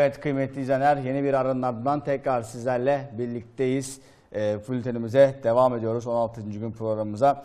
Evet kıymetli izleyenler yeni bir aranın ardından tekrar sizlerle birlikteyiz. E, Fültenimize devam ediyoruz 16. gün programımıza.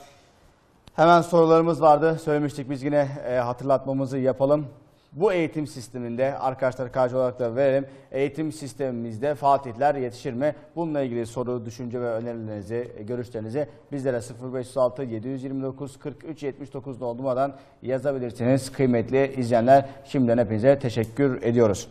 Hemen sorularımız vardı. Söylemiştik biz yine e, hatırlatmamızı yapalım. Bu eğitim sisteminde arkadaşlar karşı olarak da verelim. Eğitim sistemimizde Fatihler yetişir mi? Bununla ilgili soru, düşünce ve önerilerinizi, e, görüşlerinizi bizlere 0506 729 43 79 olmadan yazabilirsiniz. Kıymetli izleyenler şimdiden hepinize teşekkür ediyoruz.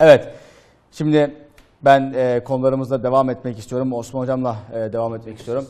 Evet, şimdi ben e, konularımızla devam etmek istiyorum. Osman Hocam'la e, devam etmek istiyorum.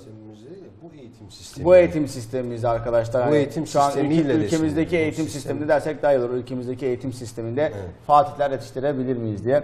Bu eğitim sistemi. Bu eğitim sistemimizde arkadaşlar. Bu hani eğitim şu an ülke- de ülkemizdeki eğitim sistem- sisteminde dersek daha iyi olur. Ülkemizdeki eğitim sisteminde Fatihler yetiştirebilir miyiz diye.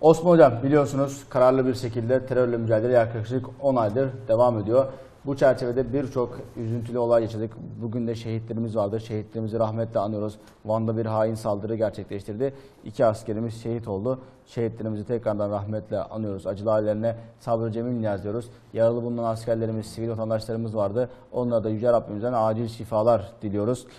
Osman Hocam biliyorsunuz kararlı bir şekilde terörle mücadele yaklaşık 10 aydır devam ediyor. Bu çerçevede birçok üzüntülü olay yaşadık. Bugün de şehitlerimiz vardı. Şehitlerimizi rahmetle anıyoruz. Van'da bir hain saldırı gerçekleştirdi. İki askerimiz şehit oldu. Şehitlerimizi tekrardan rahmetle anıyoruz. Acılı ailelerine sabrı cemil niyaz ediyoruz. Yaralı bulunan askerlerimiz, sivil vatandaşlarımız vardı. Onlara da Yüce Rabbimizden acil şifalar diliyoruz.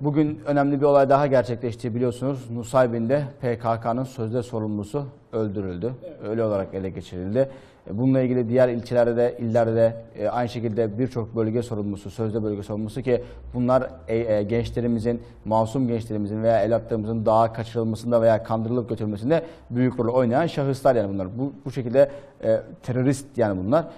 Bugün önemli bir olay daha gerçekleşti biliyorsunuz. Nusaybin'de PKK'nın sözde sorumlusu öldürüldü. Ölü olarak ele geçirildi. E, Bununla ilgili diğer ilçelerde de, illerde de aynı şekilde birçok bölge sorumlusu, sözde bölge sorumlusu ki bunlar e, e, gençlerimizin, masum gençlerimizin veya evlatlarımızın dağa kaçırılmasında veya kandırılıp götürülmesinde büyük rol oynayan şahıslar yani bunlar. Bu, bu şekilde e, terörist yani bunlar.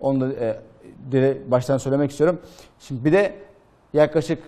Onu da e, baştan söylemek istiyorum. Şimdi bir de yaklaşık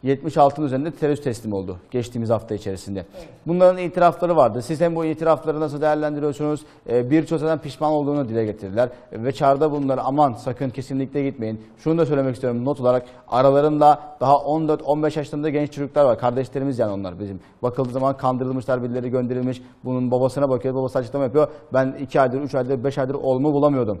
76'ın üzerinde terörist teslim oldu geçtiğimiz hafta içerisinde. Bunların itirafları vardı. Siz hem bu itirafları nasıl değerlendiriyorsunuz? Ee, Birçok pişman olduğunu dile getirdiler. Ve çağrıda bunları aman sakın kesinlikle gitmeyin. Şunu da söylemek istiyorum not olarak. Aralarında daha 14-15 yaşlarında genç çocuklar var. Kardeşlerimiz yani onlar bizim. Bakıldığı zaman kandırılmışlar, birileri gönderilmiş. Bunun babasına bakıyor. Babası açıklama yapıyor. Ben 2 aydır, 3 aydır, 5 aydır oğlumu bulamıyordum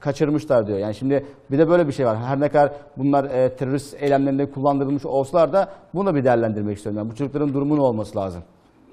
kaçırmışlar diyor. Yani şimdi bir de böyle bir şey var. Her ne kadar bunlar e, terörist eylemlerinde kullandırılmış olsalar da bunu da bir değerlendirmek istiyorum. Yani bu çocukların durumu ne olması lazım?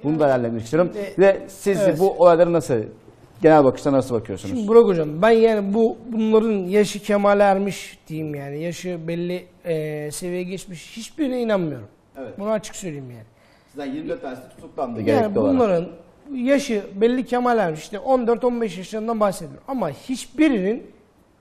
Bunu da değerlendirmek istiyorum. Şimdi- de siz Evet. bu olayları nasıl, genel bakışta nasıl bakıyorsunuz? Şimdi Burak Hocam ben yani bu bunların yaşı kemale ermiş diyeyim yani yaşı belli e, seviyeye geçmiş hiçbirine inanmıyorum. Evet. Bunu açık söyleyeyim yani. Sizden 24 tanesi tutuklandı Yani gerekli olarak. bunların yaşı belli kemale ermiş işte 14-15 yaşlarından bahsediyorum ama hiçbirinin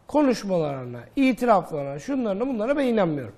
konuşmalarına, itiraflarına, şunlarına bunlara ben inanmıyorum.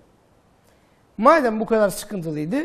Madem bu kadar sıkıntılıydı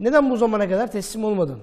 neden bu zamana kadar teslim olmadın?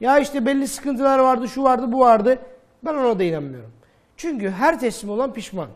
Ya işte belli sıkıntılar vardı, şu vardı, bu vardı. Ben ona da inanmıyorum. Çünkü her teslim olan pişman.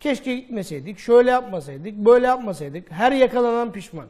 Keşke gitmeseydik, şöyle yapmasaydık, böyle yapmasaydık. Her yakalanan pişman.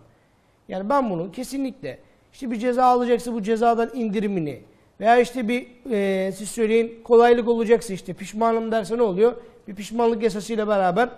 Yani ben bunu kesinlikle işte bir ceza alacaksa bu cezadan indirimini veya işte bir e, siz söyleyin kolaylık olacaksa işte pişmanım derse ne oluyor? Bir pişmanlık yasasıyla beraber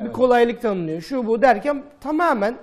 bir kolaylık tanınıyor. Şu bu derken tamamen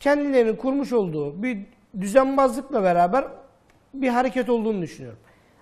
kendilerinin kurmuş olduğu bir düzenbazlıkla beraber bir hareket olduğunu düşünüyorum.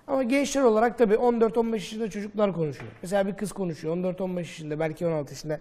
Ama gençler olarak tabii 14-15 yaşında çocuklar konuşuyor. Mesela bir kız konuşuyor 14-15 yaşında belki 16 yaşında.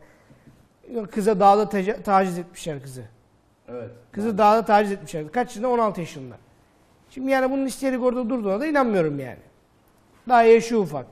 Kıza dağda taciz etmişler kızı. Evet. Kızı dağda taciz etmişler. Kaç yaşında? 16 yaşında. Şimdi yani bunun isteyerek orada durduğuna da inanmıyorum yani. Daha yaşı ufak.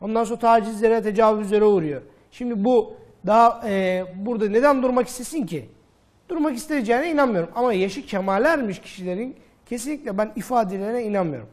Ondan sonra tacizlere, tecavüzlere uğruyor. Şimdi bu daha e, burada neden durmak istesin ki? Durmak isteyeceğine inanmıyorum. Ama yaşı kemale ermiş kişilerin kesinlikle ben ifadelerine inanmıyorum.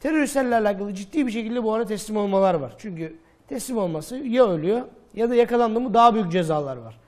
Teröristlerle alakalı ciddi bir şekilde bu ara teslim olmalar var. Çünkü teslim olması ya ölüyor ya da yakalandı mı daha büyük cezalar var.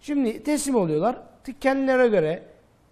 Şimdi teslim oluyorlar. Kendilerine göre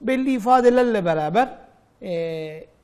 belli ifadelerle beraber eee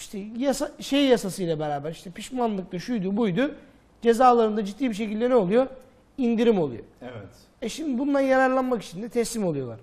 işte yasa, şey yasasıyla beraber işte pişmanlıkta şuydu buydu cezalarında ciddi bir şekilde ne oluyor? İndirim oluyor. Evet. E şimdi bundan yararlanmak için de teslim oluyorlar.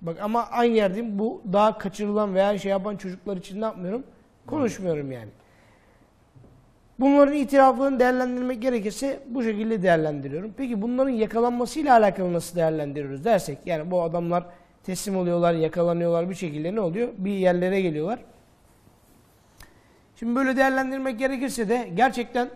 Bak ama aynı yerdeyim bu daha kaçırılan veya şey yapan çocuklar için ne yapmıyorum? Konuşmuyorum yani. Bunların itiraflarını değerlendirmek gerekirse bu şekilde değerlendiriyorum. Peki bunların yakalanmasıyla alakalı nasıl değerlendiriyoruz dersek yani bu adamlar teslim oluyorlar, yakalanıyorlar bir şekilde ne oluyor? Bir yerlere geliyorlar. Şimdi böyle değerlendirmek gerekirse de gerçekten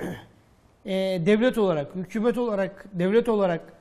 e, devlet olarak, hükümet olarak, devlet olarak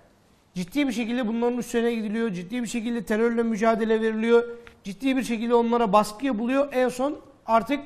ciddi bir şekilde bunların üstüne gidiliyor. Ciddi bir şekilde terörle mücadele veriliyor. Ciddi bir şekilde onlara baskı yapılıyor. En son artık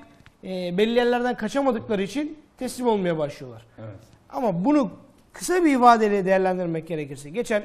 e, belli yerlerden kaçamadıkları için teslim olmaya başlıyorlar. Evet. Ama bunu kısa bir ifadeyle değerlendirmek gerekirse geçen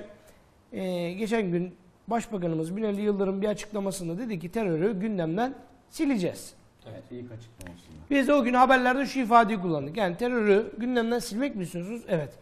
e, geçen gün Başbakanımız Binali Yıldırım bir açıklamasında dedi ki terörü gündemden sileceğiz. Evet. İlk açıklamasında. Biz de o gün haberlerde şu ifadeyi kullandık. Yani terörü gündemden silmek mi istiyorsunuz? Evet.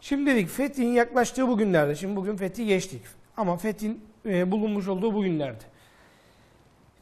Şimdi dedik Fethi'nin yaklaştığı bu günlerde. Şimdi bugün Fethi geçtik. Ama Fethi'nin e, bulunmuş olduğu bu günlerde.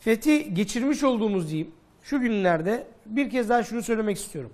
Fethi geçirmiş olduğumuz diyeyim şu günlerde bir kez daha şunu söylemek istiyorum.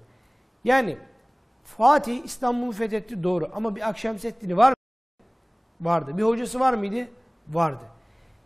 Yani Fatih İstanbul'u fethetti doğru ama bir Akşemseddin'i var mı? Vardı. Bir hocası var mıydı? Vardı.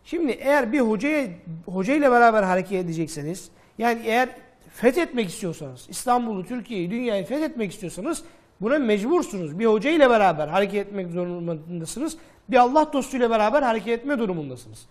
Şimdi eğer bir hocaya hocayla beraber hareket edecekseniz yani eğer fethetmek istiyorsanız İstanbul'u, Türkiye'yi, dünyayı fethetmek istiyorsanız buna mecbursunuz. Bir hocayla beraber hareket etmek zorundasınız. Bir Allah dostuyla beraber hareket etme durumundasınız.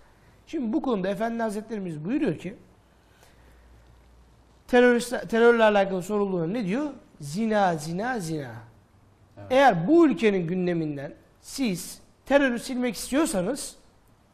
Şimdi bu konuda Efendi Hazretlerimiz buyuruyor ki terörist, terörle alakalı sorulduğunda ne diyor? Zina, zina, zina. Eğer bu ülkenin gündeminden siz terörü silmek istiyorsanız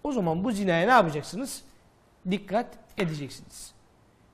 o zaman bu zinaya ne yapacaksınız? Dikkat edeceksiniz.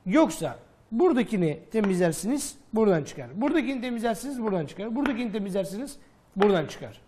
Yoksa buradakini temizlersiniz, buradan çıkar. Buradakini temizlersiniz, buradan çıkar. Buradakini temizlersiniz, buradan çıkar.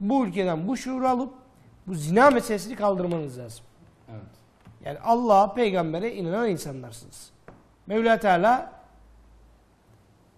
Bu ülkeden bu şuuru alıp bu zina meselesini kaldırmanız lazım. Evet. Yani Allah'a, peygambere inanan insanlarsınız. Mevla Teala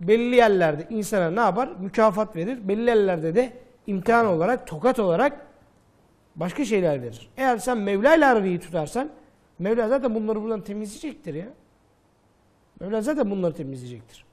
belli yerlerde insana ne yapar? Mükafat verir. Belli yerlerde de imtihan olarak, tokat olarak başka şeyler verir. Eğer sen Mevla ile arayı tutarsan Mevla zaten bunları buradan temizleyecektir ya. Mevla zaten bunları temizleyecektir.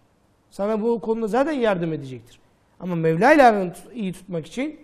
Sana bu konuda zaten yardım edecektir. Ama Mevla ile iyi tutmak için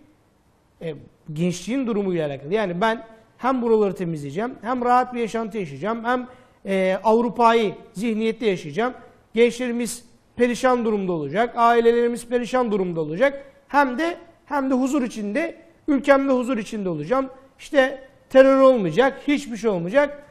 e, gençliğin durumuyla alakalı. Yani ben hem buraları temizleyeceğim, hem rahat bir yaşantı yaşayacağım, hem e, Avrupa'yı zihniyette yaşayacağım. Gençlerimiz perişan durumda olacak, ailelerimiz perişan durumda olacak. Hem de hem de huzur içinde, ülkemde huzur içinde olacağım. İşte terör olmayacak, hiçbir şey olmayacak.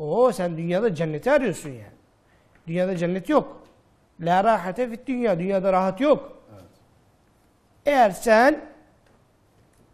Oo sen dünyada cenneti arıyorsun yani. Dünyada cennet yok. La rahate fit dünya. Dünyada rahat yok. Eğer sen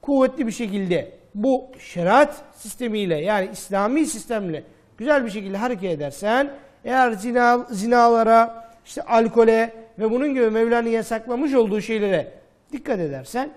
kuvvetli bir şekilde bu şeriat sistemiyle yani İslami sistemle güzel bir şekilde hareket edersen eğer zina, zinalara işte alkole ve bunun gibi Mevla'nın yasaklamış olduğu şeylere dikkat edersen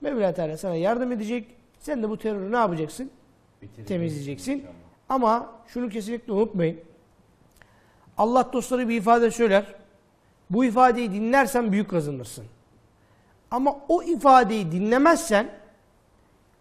Mevla Teala sana yardım edecek. Sen de bu terörü ne yapacaksın? Temizleyeceksin. Ama şunu kesinlikle unutmayın. Allah dostları bir ifade söyler. Bu ifadeyi dinlersen büyük kazanırsın. Ama o ifadeyi dinlemezsen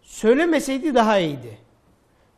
söylemeseydi daha iyiydi.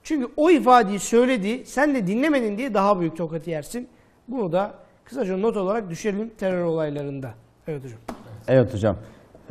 Çünkü o ifadeyi söyledi, sen de dinlemedin diye daha büyük tokat yersin. Bunu da kısaca not olarak düşelim terör olaylarında. Evet hocam. Evet hocam.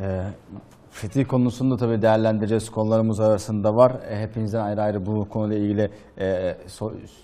Ee, fetih konusunda tabii değerlendireceğiz konularımız arasında var. E, hepinizden ayrı ayrı bu konuyla ilgili e,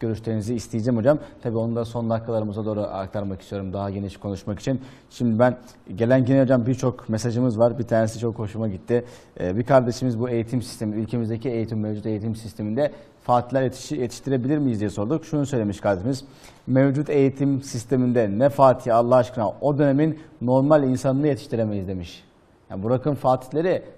görüşlerinizi isteyeceğim hocam. Tabii onu da son dakikalarımıza doğru aktarmak istiyorum daha geniş konuşmak için. Şimdi ben gelen yine hocam birçok mesajımız var. Bir tanesi çok hoşuma gitti. E, bir kardeşimiz bu eğitim sistemi, ülkemizdeki eğitim mevcut eğitim sisteminde Fatihler yetiş- yetiştirebilir miyiz diye sorduk. Şunu söylemiş kardeşimiz. Mevcut eğitim sisteminde ne Fatih Allah aşkına o dönemin normal insanını yetiştiremeyiz demiş. Yani bırakın Fatihleri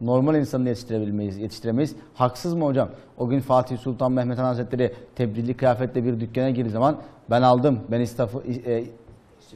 normal insanını yetiştirebilmeyiz, yetiştiremeyiz. Haksız mı hocam? O gün Fatih Sultan Mehmet Han Hazretleri tebdilli kıyafetle bir dükkana girdiği zaman ben aldım, ben istafı, e,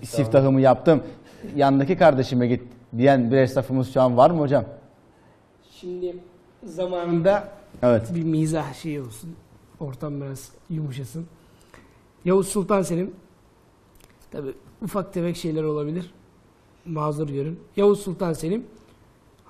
istiftahımı yaptım. Yanındaki kardeşime git diyen bir esnafımız şu an var mı hocam? Şimdi zamanında Evet. bir mizah şeyi olsun. Ortam biraz yumuşasın. Yavuz Sultan Selim tabi ufak tefek şeyler olabilir. Mazur görün. Yavuz Sultan Selim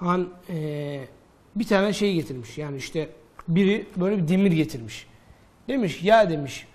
Han eee, bir tane şey getirmiş. Yani işte biri böyle bir demir getirmiş. Demiş ya demiş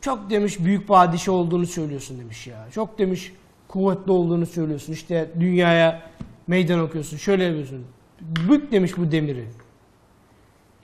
çok demiş büyük padişah olduğunu söylüyorsun demiş ya. Çok demiş kuvvetli olduğunu söylüyorsun. İşte dünyaya meydan okuyorsun. Şöyle yapıyorsun. Bük demiş bu demiri.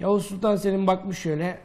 Yavuz Sultan Selim bakmış şöyle.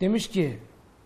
Demiş ki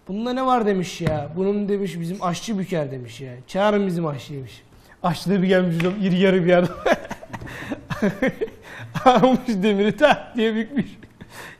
bunda ne var demiş ya. Bunun demiş bizim aşçı büker demiş ya. Çağırın bizim aşçıymış. Aşçı da bir gelmiş iri yarı bir adam. Almış demiri tak diye bükmüş.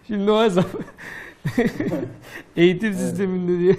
Şimdi o hesap. Eğitim sisteminde diye.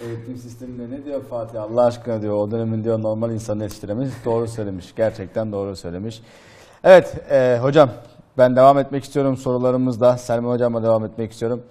Eğitim sisteminde ne diyor Fatih Allah aşkına diyor o dönemin diyor normal insanı yetiştiremeyiz. Doğru söylemiş. Gerçekten doğru söylemiş. Evet e, hocam ben devam etmek istiyorum sorularımızda. Selma hocama devam etmek istiyorum.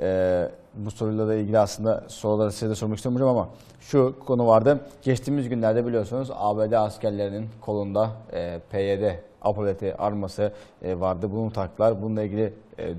E, bu soruyla da ilgili aslında soruları size de sormak istiyorum hocam ama şu konu vardı. Geçtiğimiz günlerde biliyorsunuz ABD askerlerinin kolunda e, PYD apoleti arması e, vardı. Bunu taktılar. Bununla ilgili e,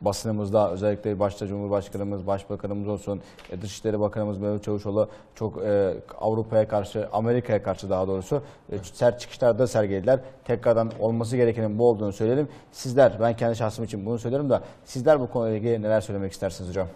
basınımızda özellikle başta Cumhurbaşkanımız, Başbakanımız olsun, e, Dışişleri Bakanımız Mevlüt Çavuşoğlu çok e, Avrupa'ya karşı, Amerika'ya karşı daha doğrusu e, sert çıkışlarda sergilediler. Tekrardan olması gerekenin bu olduğunu söyleyelim. Sizler, ben kendi şahsım için bunu söylüyorum da sizler bu konuyla ilgili neler söylemek istersiniz hocam?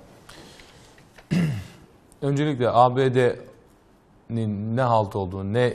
Öncelikle ABD'nin ne halt olduğunu, ne e,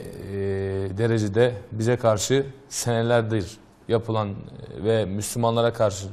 derecede bize karşı senelerdir yapılan e, ve Müslümanlara karşı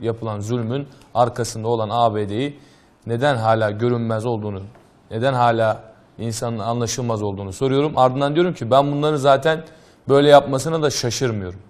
yapılan zulmün arkasında olan ABD'yi neden hala görünmez olduğunu, neden hala insanın anlaşılmaz olduğunu soruyorum. Ardından diyorum ki ben bunları zaten böyle yapmasına da şaşırmıyorum.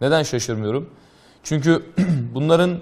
Neden şaşırmıyorum? Çünkü bunların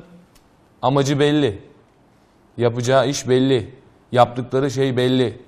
amacı belli. Yapacağı iş belli. Yaptıkları şey belli.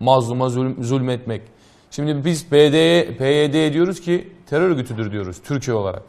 Mazluma zulm, zulmetmek. Şimdi biz PYD'ye PYD diyoruz ki terör örgütüdür diyoruz Türkiye olarak.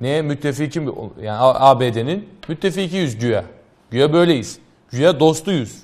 Neye? Müttefikim yani ABD'nin müttefikiyiz güya. Güya böyleyiz. Güya dostuyuz.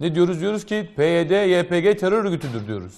Ne diyoruz? Diyoruz ki PYD, YPG terör örgütüdür diyoruz.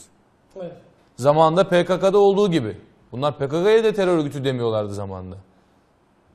Evet. Zamanında PKK'da olduğu gibi. Bunlar PKK'ya da terör örgütü demiyorlardı zamanında.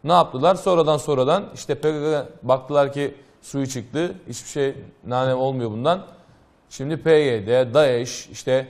Ne yaptılar? Sonradan sonradan işte PKK baktılar ki suyu çıktı. Hiçbir şey nane olmuyor bundan. Şimdi PYD, DAEŞ işte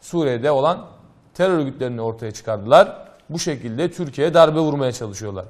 Suriye'de olan terör örgütlerini ortaya çıkardılar. Bu şekilde Türkiye'ye darbe vurmaya çalışıyorlar.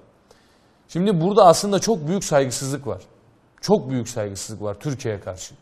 Şimdi burada aslında çok büyük saygısızlık var. Çok büyük saygısızlık var Türkiye'ye karşı.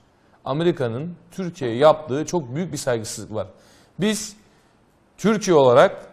Amerika'nın Türkiye'ye yaptığı çok büyük bir saygısızlık var. Biz Türkiye olarak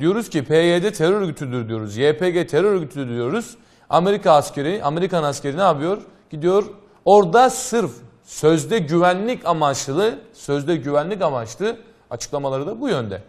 diyoruz ki PYD terör örgütüdür diyoruz. YPG terör örgütüdür diyoruz. Amerika askeri, Amerikan askeri ne yapıyor? Gidiyor orada sırf sözde güvenlik amaçlı, sözde güvenlik amaçlı açıklamaları da bu yönde.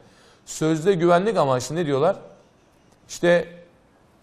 Sözde güvenlik amaçlı ne diyorlar? İşte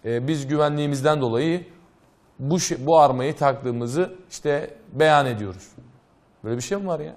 e, biz güvenliğimizden dolayı bu bu armayı taktığımızı işte beyan ediyoruz. Böyle bir şey mi var ya?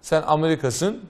Sen Amerika'sın,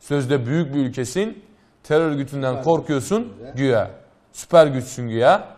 sözde büyük bir ülkesin, terör örgütünden korkuyorsun güya. Süper güçsün güya.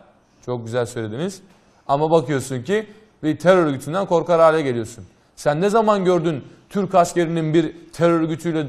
Çok güzel söylediniz. Ama bakıyorsun ki bir terör örgütünden korkar hale geliyorsun. Sen ne zaman gördün Türk askerinin bir terör örgütüyle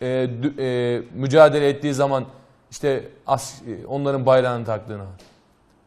e, e, mücadele ettiği zaman işte as, e, onların bayrağını taktığını?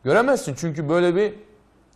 Göremezsin çünkü böyle bir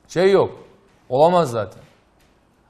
şey yok. Olamaz zaten.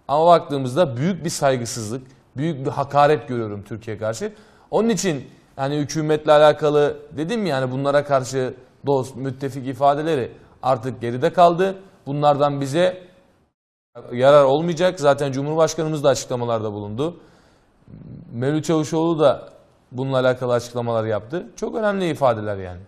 Ama baktığımızda büyük bir saygısızlık, büyük bir hakaret görüyorum Türkiye karşı. Onun için yani hükümetle alakalı dedim ya yani bunlara karşı dost, müttefik ifadeleri artık geride kaldı. Bunlardan bize yarar olmayacak. Zaten Cumhurbaşkanımız da açıklamalarda bulundu. Mevlüt Çavuşoğlu da bununla alakalı açıklamalar yaptı. Çok önemli ifadeler yani.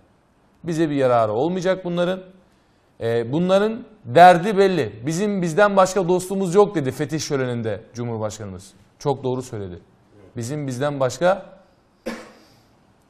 Bize bir yararı olmayacak bunların. Ee, bunların derdi belli. Bizim bizden başka dostumuz yok dedi fetih şöleninde Cumhurbaşkanımız. Çok doğru söyledi. Bizim bizden başka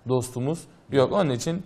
dostumuz yok. Onun için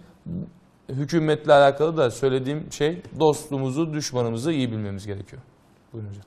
hükümetle alakalı da söylediğim şey dostluğumuzu, düşmanımızı iyi bilmemiz gerekiyor. Buyurun hocam.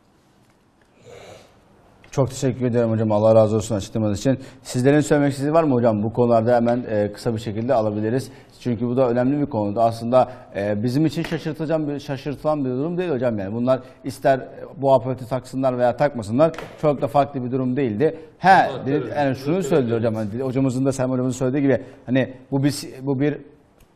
Çok teşekkür ederim hocam. Allah razı olsun açıklamanız için. Sizlerin söylemek istediği var mı hocam? Bu konularda hemen e, kısa bir şekilde alabiliriz. Çünkü bu da önemli bir konu. Aslında e, bizim için şaşırtılan bir, şaşırtılan bir durum değil hocam yani. Bunlar ister bu aparatı taksınlar veya takmasınlar çok da farklı bir durum değildi. He, dedi, yani şunu söyledi hocam. Hani hocamızın da Selma hocamızın söylediği gibi hani bu bir bu bir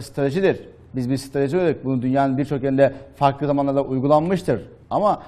stratejidir. Biz bir strateji olarak bunu dünyanın birçok yerinde farklı zamanlarda uygulanmıştır. Ama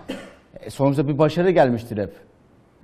e, sonuçta bir başarı gelmiştir hep.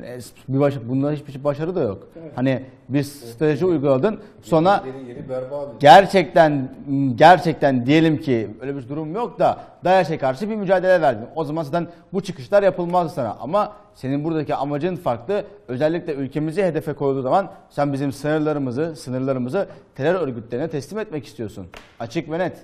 E, Bir baş, bunda hiçbir şey başarı da yok. Hani bir strateji uyguladın sonra yeni berbat gerçekten gerçekten diyelim ki öyle bir durum yok da DAEŞ'e karşı bir mücadele verdin. O zaman zaten bu çıkışlar yapılmaz sana. Ama senin buradaki amacın farklı. Özellikle ülkemizi hedefe koyduğu zaman sen bizim sınırlarımızı, sınırlarımızı terör örgütlerine teslim etmek istiyorsun. Açık ve net.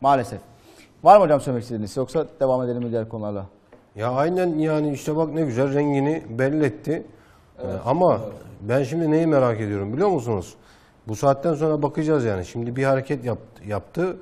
Maalesef. Var mı hocam söylemek istediğiniz yoksa devam edelim diğer konularla? Ya aynen yani işte bak ne güzel rengini belli etti. Ee, ama ben şimdi neyi merak ediyorum biliyor musunuz? Bu saatten sonra bakacağız yani. Şimdi bir hareket yap- yaptı.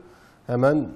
Hemen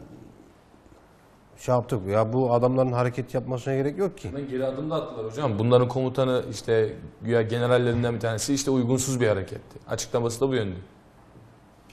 şey yaptık. Ya bu adamların hareket yapmasına gerek yok ki. Geri adım da attılar hocam. Bunların komutanı işte güya generallerinden bir tanesi işte uygunsuz bir hareketti. Açıklaması da bu yönde.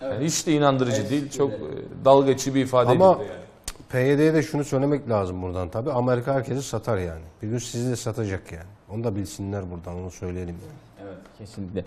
Yani hiç de inandırıcı değil. Çok e, dalga geçici bir ifade Ama edildi yani. PYD'ye de şunu söylemek lazım buradan tabii. Amerika herkesi satar yani. Bir gün sizi de satacak yani. Onu da bilsinler buradan onu söyleyelim yani. Evet kesinlikle.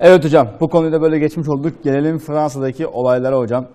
Evet hocam bu konuyu da böyle geçmiş olduk. Gelelim Fransa'daki olaylara hocam.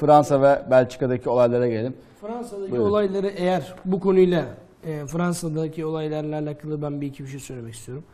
Fransa ve Belçika'daki olaylara gelelim. Fransa'daki Buyurun. olayları eğer bu konuyla e, Fransa'daki olaylarla alakalı ben bir iki bir şey söylemek istiyorum.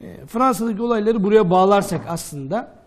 E, Fransa'daki olayları buraya bağlarsak aslında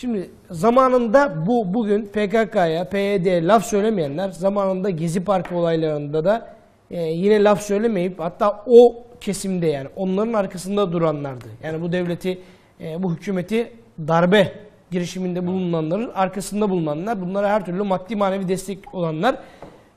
şimdi zamanında bu bugün PKK'ya, PYD'ye laf söylemeyenler zamanında Gezi Parkı olaylarında da e, yine laf söylemeyip hatta o kesimde yani onların arkasında duranlardı. Yani bu devleti, e, bu hükümeti darbe girişiminde bulunanların arkasında bulunanlar, bunlara her türlü maddi manevi destek olanlar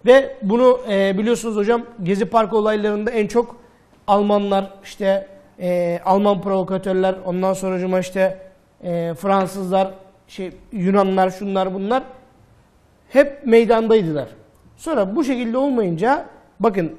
ve bunu e, biliyorsunuz hocam Gezi Parkı olaylarında en çok Almanlar, işte e, Alman provokatörler, ondan sonra işte e, Fransızlar, şey Yunanlar, şunlar bunlar hep meydandaydılar. Sonra bu şekilde olmayınca bakın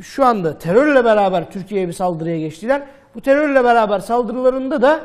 şu anda terörle beraber Türkiye'ye bir saldırıya geçtiler. Bu terörle beraber saldırılarında da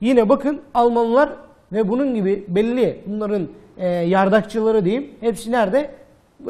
yine bakın Almanlar ve bunun gibi belli bunların e, yardakçıları diyeyim hepsi nerede?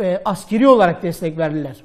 E, askeri olarak destek verdiler.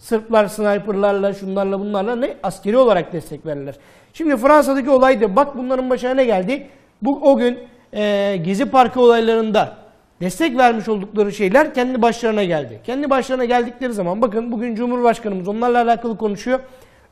Sırplar sniperlarla şunlarla bunlarla ne askeri olarak destek verirler. Şimdi Fransa'daki olaydı. Bak bunların başına ne geldi? Bu o gün e, Gezi Parkı olaylarında destek vermiş oldukları şeyler kendi başlarına geldi. Kendi başlarına geldikleri zaman bakın bugün Cumhurbaşkanımız onlarla alakalı konuşuyor.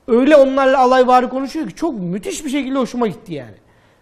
Öyle onlarla alayvari konuşuyor ki çok müthiş bir şekilde hoşuma gitti yani.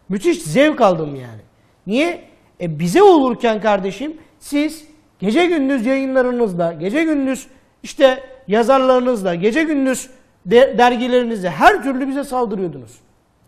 Müthiş zevk aldım yani. Niye? E bize olurken kardeşim siz gece gündüz yayınlarınızda, gece gündüz işte yazarlarınızla, gece gündüz de, dergilerinizle her türlü bize saldırıyordunuz.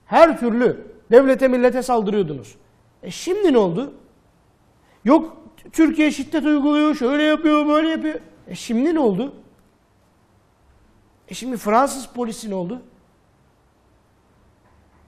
Her türlü devlete millete saldırıyordunuz. E şimdi ne oldu? Yok Türkiye şiddet uyguluyor, şöyle yapıyor, böyle yapıyor. E şimdi ne oldu? E şimdi Fransız polisi ne oldu?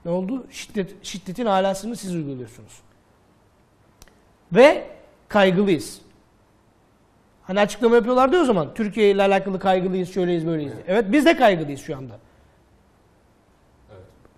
Ne oldu? Şiddet, şiddetin alasını siz uyguluyorsunuz. Ve kaygılıyız. Hani açıklama yapıyorlardı ya o zaman. Türkiye ile alakalı kaygılıyız, şöyleyiz, böyleyiz. Evet, biz de kaygılıyız şu anda.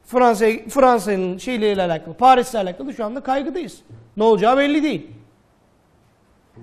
Fransa Fransa'nın şeyleriyle alakalı, Paris'le alakalı şu anda kaygıdayız. Ne olacağı belli değil.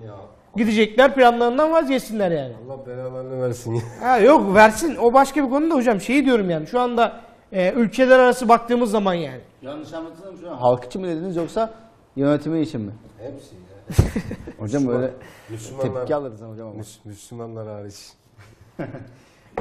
Ya Gidecekler planlarından vazgeçsinler yani. Allah belalarını versin ya. Ha yok versin. O başka bir konu da hocam. Şeyi diyorum yani. Şu anda e, ülkeler arası baktığımız zaman yani. Yanlış anlatırsam şu an halk için mi dediniz yoksa yönetimi için mi? Hepsi. Hocam böyle Müslümanlar, tepki alırız hocam ama. Müs- Müslümanlar hariç.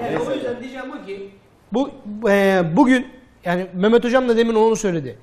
Yani o yüzden diyeceğim bu ki bu e, bugün yani Mehmet hocam da demin onu söyledi.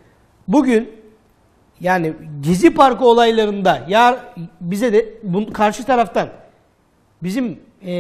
Bugün yani Gezi Parkı olaylarında ya bize de bu karşı taraftan bizim e,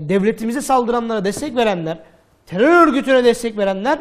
devletimize saldıranlara destek verenler, terör örgütüne destek verenler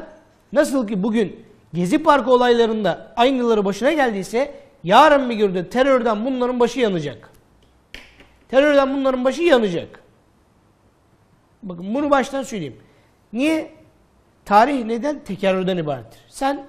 nasıl ki bugün Gezi Parkı olaylarında aynıları başına geldiyse yarın bir gün de terörden bunların başı yanacak. Terörden bunların başı yanacak. Bakın bunu baştan söyleyeyim. Niye? Tarih neden? Tekerrürden ibarettir. Sen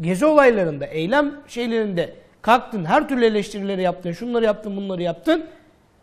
gezi olaylarında, eylem şeylerinde kalktın, her türlü eleştirileri yaptın, şunları yaptın, bunları yaptın.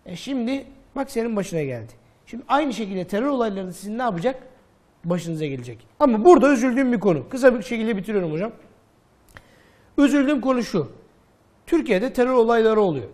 E şimdi bak senin başına geldi. Şimdi aynı şekilde terör olaylarında sizin ne yapacak? Başınıza gelecek. Ama burada üzüldüğüm bir konu. Kısa bir şekilde bitiriyorum hocam. Üzüldüğüm konu şu. Türkiye'de terör olayları oluyor.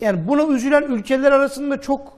Yani buna üzülen ülkeler arasında çok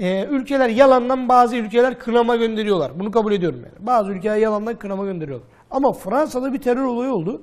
e, ülkeler yalandan bazı ülkeler kınama gönderiyorlar. Bunu kabul ediyorum yani. Bazı ülkeler yalandan kınama gönderiyorlar. Ama Fransa'da bir terör olayı oldu.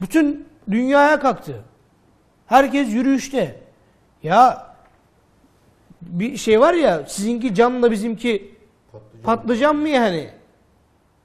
Bütün dünyaya kalktı. Herkes yürüyüşte. Ya bir şey var ya sizinki canla bizimki patlıcan mı yani?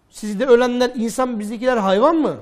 Sizde ölenler insan bizdekiler hayvan mı?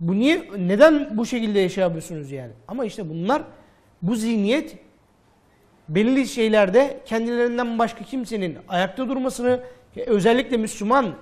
Bu niye neden bu şekilde yaşayabiliyorsunuz yani? Ama işte bunlar bu zihniyet belirli şeylerde kendilerinden başka kimsenin ayakta durmasını, özellikle Müslüman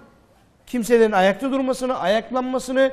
kimselerin ayakta durmasını, ayaklanmasını,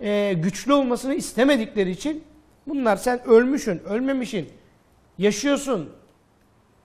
e, güçlü olmasını istemedikleri için bunlar sen ölmüşsün, ölmemişsin, yaşıyorsun.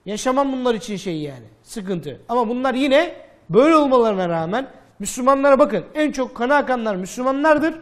Yaşaman bunlar için şey yani, sıkıntı. Ama bunlar yine böyle olmalarına rağmen Müslümanlara bakın en çok kana akanlar Müslümanlardır.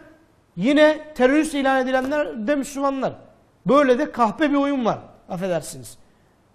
Yine terörist ilan edilenler de Müslümanlar. Böyle de kahpe bir oyun var. Affedersiniz.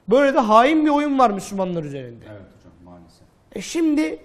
Böyle de hain bir oyun var Müslümanlar üzerinde. Evet hocam maalesef. E şimdi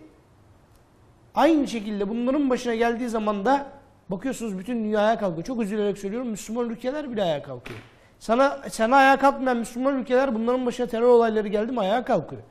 aynı şekilde bunların başına geldiği zaman da bakıyorsunuz bütün dünya ayağa kalkıyor. Çok üzülerek söylüyorum Müslüman ülkeler bile ayağa kalkıyor. Sana sana ayağa kalkmayan Müslüman ülkeler bunların başına terör olayları geldi mi ayağa kalkıyor.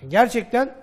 Yani gerçekten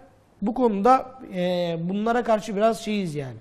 bu konuda e, bunlara karşı biraz şeyiz yani.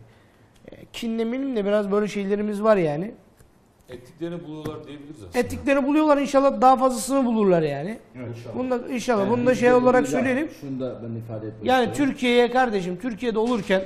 E, kinlemenin de biraz böyle şeylerimiz var yani. Ettiklerini buluyorlar diyebiliriz aslında. Ettiklerini buluyorlar inşallah daha fazlasını bulurlar yani. Bunda inşallah bunu da şey olarak söyleyelim. Şunu da ben ifade etmek Yani. Türkiye'ye kardeşim Türkiye'de olurken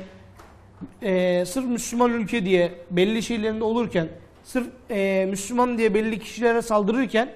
eee sırf Müslüman ülke diye belli şeylerinde olurken sırf eee, Müslüman diye belli kişilere saldırırken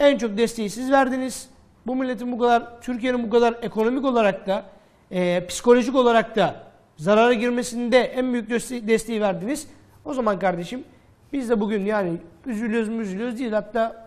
en çok desteği siz verdiniz. Bu milletin bu kadar Türkiye'nin bu kadar ekonomik olarak da eee, psikolojik olarak da zarara girmesinde en büyük deste- desteği verdiniz. O zaman kardeşim biz de bugün yani üzülüyoruz üzülüyoruz değil hatta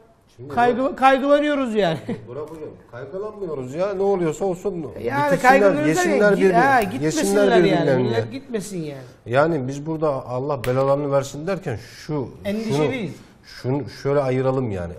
kaygı, kaygılanıyoruz yani. Burak hocam kaygılanmıyoruz ya ne oluyorsa olsun. Yani Bitirsinler, yesinler ya, birbirini. ha, gitmesinler yani. Millet gitmesin yani. Yani biz burada Allah belalarını versin derken şu Endişeliyiz. şunu, şunu şöyle ayıralım yani.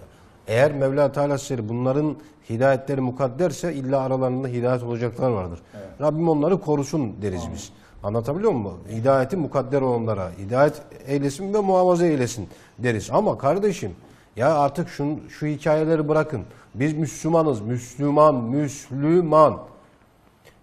Eğer Mevla Teala Hazretleri bunların hidayetleri mukadderse illa aralarında hidayet olacaklar vardır. Rabbim onları korusun deriz biz. Anlatabiliyor muyum? Hidayeti mukadder olanlara hidayet eylesin ve muhafaza eylesin deriz. Ama kardeşim ya artık şun, şu hikayeleri bırakın. Biz Müslümanız. Müslüman, Müslüman.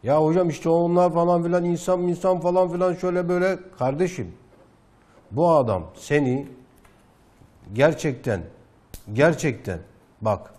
Ya hocam işte onlar falan filan insan insan falan filan şöyle böyle. Kardeşim bu adam seni gerçekten gerçekten bak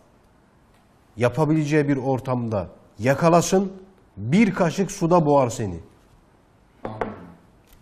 yapabileceği bir ortamda yakalasın bir kaşık suda boğar seni.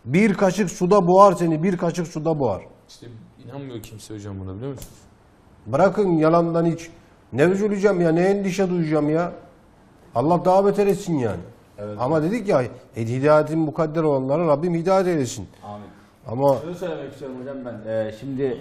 Bir kaşık suda boğar seni, bir kaşık suda boğar. İşte inanmıyor kimse hocam buna biliyor musunuz? Bırakın yalandan hiç. Ne üzüleceğim ya, ne endişe duyacağım ya. Allah daha beter etsin yani. Ama dedik ya, hidayetin mukadder olanlara Rabbim hidayet eylesin. Amin. Ama Şunu söylemek istiyorum hocam ben. Ee, şimdi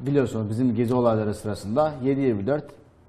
biliyorsunuz bizim gezi olayları sırasında 7-24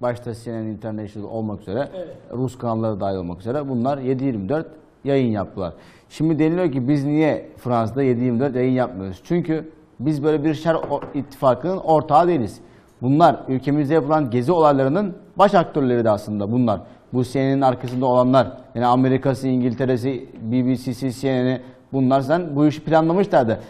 başta CNN International olmak üzere Rus kanalları dahil olmak üzere bunlar 7-24 yayın yaptılar. Şimdi deniliyor ki biz niye Fransa'da 7-24 yayın yapmıyoruz? Çünkü biz böyle bir şer ittifakının ortağı değiliz. Bunlar ülkemizde yapılan gezi olaylarının baş aktörleri de aslında bunlar. Bu CNN'in arkasında olanlar. Yani Amerika'sı, İngiltere'si, BBC'si, CNN'i bunlar zaten bu işi planlamışlardı.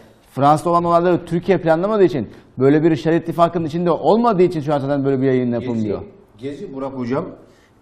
Fransa'da olan olayları Türkiye planlamadığı için böyle bir şer ittifakının içinde olmadığı için şu an zaten böyle bir yayın yapılmıyor. Gezi, Gezi Burak Hocam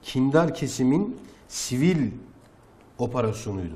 kindar kesimin sivil operasyonuydu.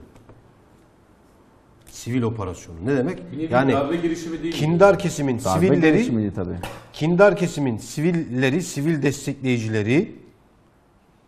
Sivil operasyonu. Ne demek? Yani darbe girişimi değil. kindar kesimin Darbe sivilleri girişimiydi tabii. kindar kesimin sivilleri, sivil destekleyicileri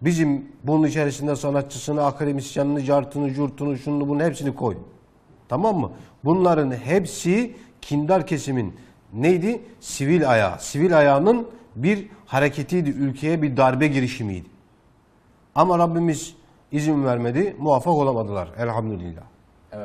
bizim bunun içerisinde sanatçısını, akademisyenini, cartını, curtunu, şunu bunun hepsini koy. Tamam mı? Bunların hepsi kindar kesimin neydi? Sivil ayağı. Sivil ayağının bir hareketiydi. Ülkeye bir darbe girişimiydi. Ama Rabbimiz izin vermedi. Muvaffak olamadılar. Elhamdülillah.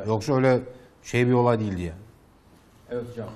Yoksa öyle şey bir olay değildi yani. Evet hocam.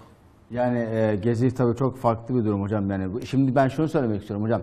Yani e, gezi tabii çok farklı bir durum hocam. Yani bu- şimdi ben şunu söylemek istiyorum hocam.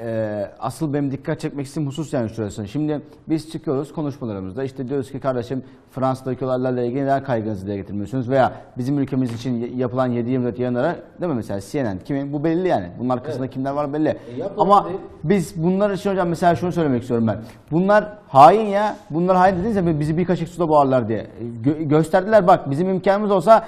E, asıl benim dikkat çekmek istediğim husus yani şurası. Şimdi biz çıkıyoruz konuşmalarımızda işte diyoruz ki kardeşim Fransa'daki olaylarla ilgili neden kaygınızı dile getirmiyorsunuz veya bizim ülkemiz için yapılan 7-24 yayınlara değil mi mesela CNN kimin bu belli yani. Bunun arkasında kimler var belli. Ama biz bunlar için hocam mesela şunu söylemek istiyorum ben. Bunlar hain ya. Bunlar hain dediniz ya bizi bir kaşık suda boğarlar diye. Gö- gösterdiler bak bizim imkanımız olsa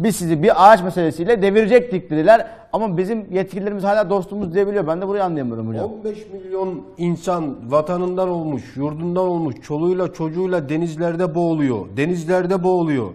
biz sizi bir ağaç meselesiyle devirecektik dediler. Ama bizim yetkililerimiz hala dostumuz diyebiliyor. Ben de burayı anlayamıyorum hocam. 15 milyon insan vatanından olmuş, yurdundan olmuş, çoluğuyla çocuğuyla denizlerde boğuluyor. Denizlerde boğuluyor.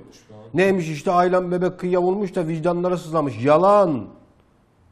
Neymiş işte ailem bebek kıyam olmuş da vicdanlara sızlamış. Yalan.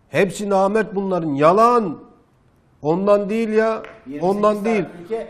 Hepsi namert bunların. Yalan. Ondan değil ya. Ondan değil.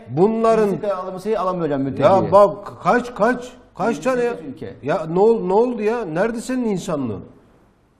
Bunların alamasıyı alamıyor hocam mülteciyi. ya bak kaç kaç kaç tane ya? ülke. Ya ne oldu ne oldu ya? Nerede senin insanlığın?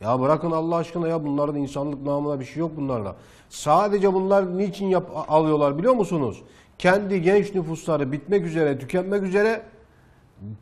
Ya bırakın Allah aşkına ya bunlarda insanlık namına bir şey yok bunlarla. Sadece bunlar niçin yap, alıyorlar biliyor musunuz? Kendi genç nüfusları bitmek üzere, tükenmek üzere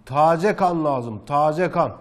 taze kan lazım. Taze kan.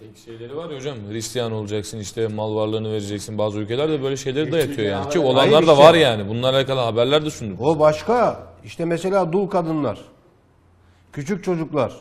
Tek şeyleri var ya hocam. Hristiyan olacaksın işte mal varlığını vereceksin. Bazı ülkelerde böyle şeyleri dayatıyor yani. Ki olanlar da var yani. Bunlarla alakalı haberler de sunduk. O başka. İşte mesela dul kadınlar, küçük çocuklar.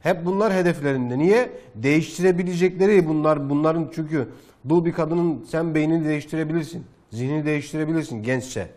Hep bunlar hedeflerinde. Niye? Değiştirebilecekleri bunlar. Bunların çünkü dul bir kadının sen beynini değiştirebilirsin. Zihnini değiştirebilirsin gençse.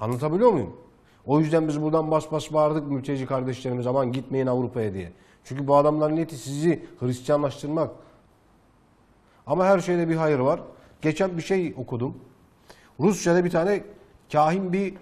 Anlatabiliyor muyum? O yüzden biz buradan bas bas bağırdık mülteci kardeşlerimiz aman gitmeyin Avrupa'ya diye. Çünkü bu adamların niyeti sizi Hristiyanlaştırmak. Ama her şeyde bir hayır var. Geçen bir şey okudum. Rusya'da bir tane kahin bir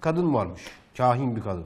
kadın varmış. Kahin bir kadın.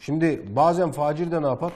Şimdi bazen facir de ne yapar?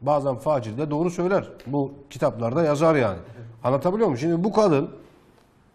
Bazen facir de doğru söyler. Bu kitaplarda yazar yani. Anlatabiliyor muyum? Şimdi bu kadın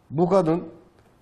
bu kadın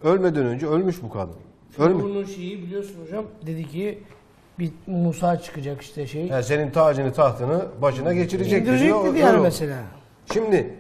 ölmeden önce ölmüş bu kadın. Bunun şeyi biliyorsun hocam. Dedi ki bir Musa çıkacak işte şey. Yani senin tacını tahtını başına geçirecek. İndirecek diyor, dedi yani mesela. Şimdi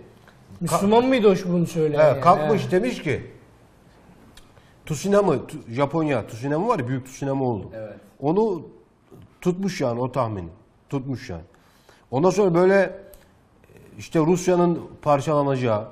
Müslüman mıydı şu bunu söyleyen? he, yani? kalkmış He. demiş ki tsunami, Japonya tsunami var ya büyük tsunami oldu. Evet. Onu tutmuş yani o tahmini. Tutmuş yani. Ondan sonra böyle işte Rusya'nın parçalanacağı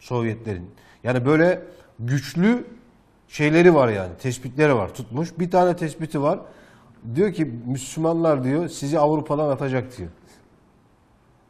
Sovyetlerin. Yani böyle güçlü şeyleri var yani. Tespitleri var tutmuş. Bir tane tespiti var. Diyor ki Müslümanlar diyor sizi Avrupa'dan atacak diyor.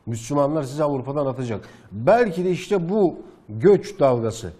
Müslümanlar sizi Avrupa'dan atacak. Belki de işte bu göç dalgası.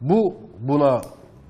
Bu buna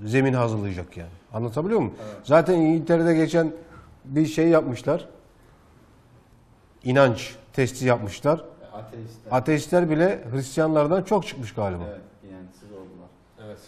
zemin hazırlayacak yani. Anlatabiliyor muyum? Zaten İngiltere'de geçen bir şey yapmışlar. İnanç testi yapmışlar. Ateistler. Ateistler bile Hristiyanlardan çok çıkmış galiba. Evet, inançsız oldular. Evet.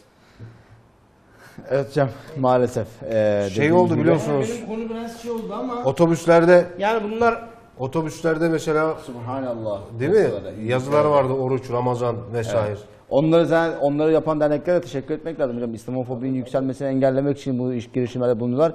Evet hocam maalesef. Ee, Şey oldu gibi- biliyorsun. Yani benim konu biraz şey oldu ama Otobüslerde yani bunlar otobüslerde mesela Subhanallah. değil mi? Yazılar vardı oruç, Ramazan vesaire. Onları zaten onları yapan derneklere teşekkür etmek lazım hocam. İslamofobinin yükselmesini engellemek için bu iş girişimlerde bulunuyorlar.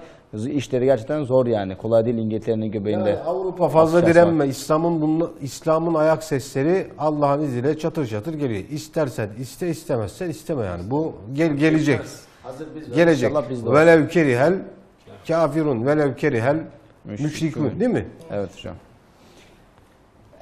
İşleri gerçekten zor yani. Kolay değil İngiltere'nin göbeğinde. Yani Avrupa fazla direnme. İslam'ın bunun, İslam'ın ayak sesleri Allah'ın izniyle çatır çatır geliyor. İstersen iste istemezsen isteme yani. Bu gel gelecek. Hazır biz Gelecek. İnşallah biz de o. Velev kerihel kafirun velev kerihel Müşrikun. değil mi? Evet hocam.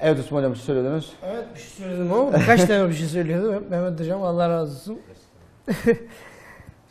Evet Osman hocam bir şey söylüyordunuz. evet bir şey söyledim ama birkaç tane bir şey söylüyordu. Mehmet hocam Allah razı olsun.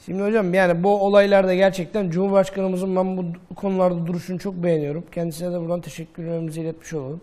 Şimdi hocam yani bu olaylarda gerçekten Cumhurbaşkanımızın ben bu konularda duruşunu çok beğeniyorum. Kendisine de buradan teşekkürlerimizi iletmiş olalım.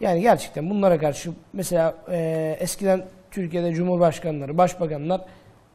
Yani gerçekten bunlara karşı mesela e, eskiden Türkiye'de Cumhurbaşkanları, Başbakanlar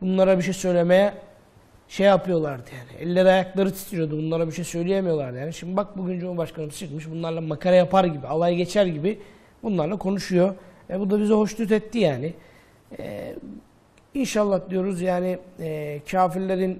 bunlara bir şey söylemeye şey yapıyorlardı yani. Elleri ayakları titriyordu. Bunlara bir şey söyleyemiyorlardı yani. Şimdi bak bugün Cumhurbaşkanımız çıkmış bunlarla makara yapar gibi, alay geçer gibi bunlarla konuşuyor. E, bu da bize hoşnut etti yani. E, İnşallah diyoruz yani e, kafirlerin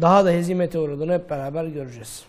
daha da hezimete uğradığını hep beraber göreceğiz.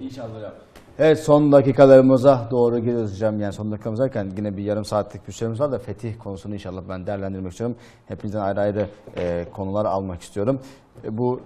İnşallah. Evet son dakikalarımıza doğru geliyoruz hocam. Yani son dakikamız derken yine bir yarım saatlik bir süremiz var da fetih konusunu inşallah ben değerlendirmek istiyorum. Hepinizden ayrı ayrı e, konular almak istiyorum. E, bu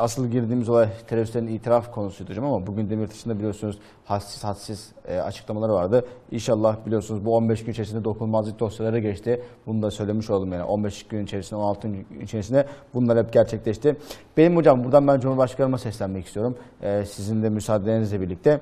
asıl girdiğimiz olay teröristlerin itiraf konusuydu hocam ama bugün Demirtaş'ın da biliyorsunuz hadsiz hadsiz e, açıklamaları vardı. İnşallah biliyorsunuz bu 15 gün içerisinde dokunulmazlık dosyaları geçti. Bunu da söylemiş oldum yani 15 gün içerisinde 16 gün içerisinde bunlar hep gerçekleşti. Benim hocam buradan ben Cumhurbaşkanıma seslenmek istiyorum. E, sizin de müsaadenizle birlikte.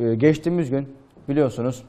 E, geçtiğimiz gün biliyorsunuz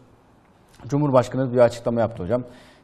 Cumhurbaşkanı bir açıklama yaptı hocam.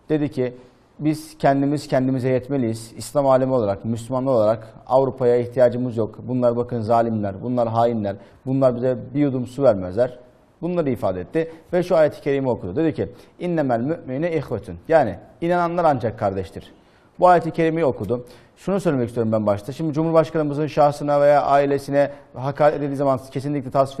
Dedi ki biz kendimiz kendimize yetmeliyiz. İslam alemi olarak, Müslümanlar olarak Avrupa'ya ihtiyacımız yok. Bunlar bakın zalimler, bunlar hainler, bunlar bize bir yudum su vermezler. Bunları ifade etti ve şu ayeti kerime okudu. Dedi ki innemel mü'mine ihvetun. Yani inananlar ancak kardeştir. Bu ayeti kerimeyi okudu. Şunu söylemek istiyorum ben başta. Şimdi Cumhurbaşkanımızın şahsına veya ailesine hakaret edildiği zaman kesinlikle tasvip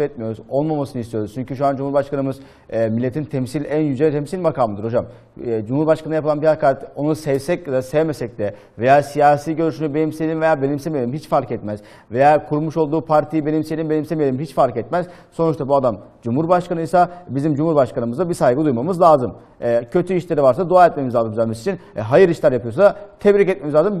etmiyoruz. Olmamasını istiyoruz. Çünkü şu an Cumhurbaşkanımız e, milletin temsil en yüce temsil makamıdır hocam. E, Cumhurbaşkanına yapılan bir hakaret onu sevsek de sevmesek de veya siyasi görüşünü benimseyelim veya benimsemeyelim hiç fark etmez. Veya kurmuş olduğu partiyi benimseyelim benimsemeyelim hiç fark etmez. Sonuçta bu adam Cumhurbaşkanıysa bizim Cumhurbaşkanımıza bir saygı duymamız lazım. E, kötü işleri varsa dua etmemiz lazım düzelmesi için. E, hayır işler yapıyorsa tebrik etmemiz lazım.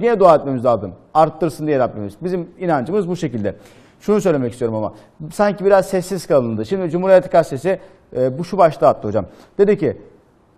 Yine dua etmemiz lazım. Arttırsın diye Rabbimiz. Bizim inancımız bu şekilde. Şunu söylemek istiyorum ama sanki biraz sessiz kalındı. Şimdi Cumhuriyet Gazetesi e, bu şu başta attı hocam. Dedi ki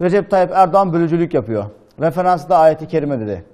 Recep Tayyip Erdoğan bölücülük yapıyor. Referansı da ayeti kerime dedi.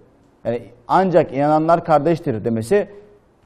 Yani ancak inananlar kardeştir demesi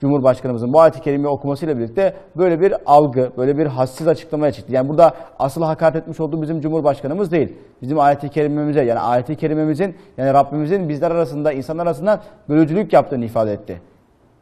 Cumhurbaşkanımızın bu ayet-i kerimeyi okumasıyla birlikte böyle bir algı, böyle bir hassiz açıklamaya çıktı. Yani burada asıl hakaret etmiş olduğu bizim Cumhurbaşkanımız değil. Bizim ayet-i kerimemize yani ayet-i kerimemizin yani Rabbimizin bizler arasında, insanlar arasında bölücülük yaptığını ifade etti.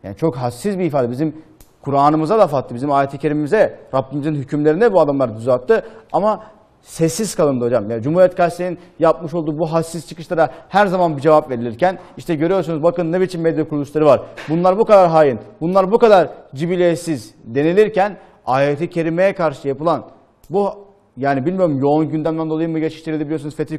Yani çok hassiz bir ifade. Bizim Kur'an'ımıza laf attı. Bizim ayet-i kerimimize, Rabbimizin hükümlerine bu adamlar düz attı. Ama sessiz kalındı hocam. Yani Cumhuriyet Gazetesi'nin yapmış olduğu bu hassiz çıkışlara her zaman bir cevap verilirken işte görüyorsunuz bakın ne biçim medya kuruluşları var. Bunlar bu kadar hain, bunlar bu kadar cibiletsiz denilirken ayeti kerimeye karşı yapılan bu yani bilmiyorum yoğun gündemden dolayı mı geçiştirildi biliyorsunuz fetih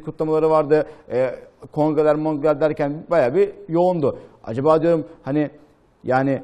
kutlamaları vardı. E, kongreler mongreler derken bayağı bir yoğundu. Acaba diyorum hani yani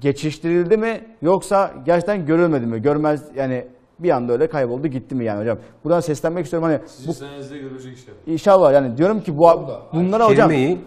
geçiştirildi mi yoksa gerçekten görülmedi mi? Görmez yani bir anda öyle kayboldu gitti mi yani hocam? Buradan seslenmek istiyorum hani Sizin sayenizde görülecek işte. inşallah yani diyorum ki bu bunlara hocam Kelimeyi,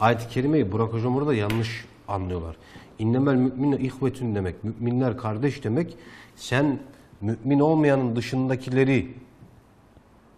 ayet-i kerimeyi Burak Hocam burada yanlış anlıyorlar. İnnemel müminne ihvetün demek. Müminler kardeş demek. Sen mümin olmayanın dışındakileri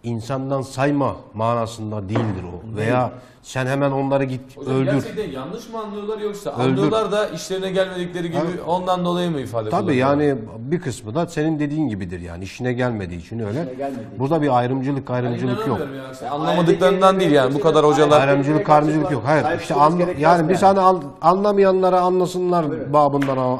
insandan sayma manasında değildir o. Veya sen hemen onları git Hocam öldür. gerçekten yanlış mı anlıyorlar yoksa Öldür. anlıyorlar da işlerine gelmedikleri gibi ondan dolayı mı ifade Tabii kullanıyorlar? yani bir kısmı da senin dediğin gibidir yani işine gelmediği için öyle. gelmediği. Burada bir ayrımcılık ayrımcılık yok. inanamıyorum ya. Anlamadıklarından değil yani bu kadar hocalar. Ayrımcılık ayrımcılık yok. Hayır işte an, yani mi biz yani? hani an- anlamayanlara anlasınlar babından a-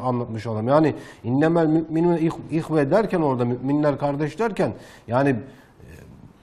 anlatmış olalım. Yani innemel müminun ih- ihve derken orada müminler kardeş derken yani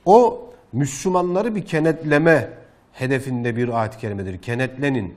o Müslümanları bir kenetleme hedefinde bir ayet-i kerimedir. Kenetlenin.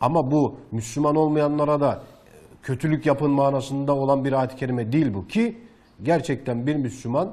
Ama bu Müslüman olmayanlara da e, kötülük yapın manasında olan bir ayet-i kerime değil bu ki gerçekten bir Müslüman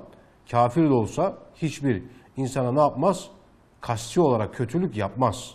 kafir de olsa hiçbir insana ne yapmaz? Kasti olarak kötülük yapmaz.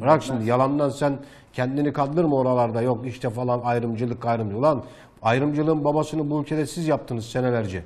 Bırak şimdi yalandan sen kendini kandırma oralarda yok işte falan ayrımcılık ayrımcılık. Ulan ayrımcılığın babasını bu ülkede siz yaptınız senelerce.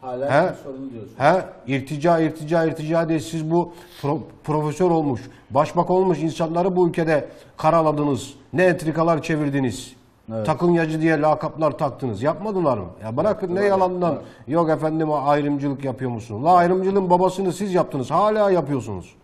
Hala He? sorunu diyorsun. He, irtica, irtica, irtica diye siz bu pro- profesör olmuş, başbakan olmuş insanları bu ülkede karaladınız. Ne entrikalar çevirdiniz. Takınyacı diye lakaplar taktınız. Yapmadılar mı? Ya bırakın ne yalandan. Yok efendim ayrımcılık yapıyor musunuz? La ayrımcılığın babasını siz yaptınız. Hala yapıyorsunuz.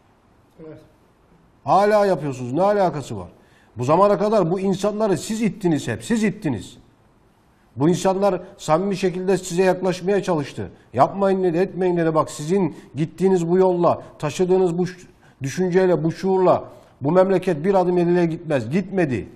Hala yapıyorsunuz. Ne alakası var? Bu zamana kadar bu insanları siz ittiniz hep. Siz ittiniz. Bu insanlar samimi şekilde size yaklaşmaya çalıştı. Yapmayın dedi, etmeyin dedi. Bak sizin gittiğiniz bu yolla, taşıdığınız bu düşünceyle, bu şuurla bu memleket bir adım ileri gitmez. Gitmedi.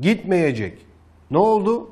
Gitmeyecek. Ne oldu?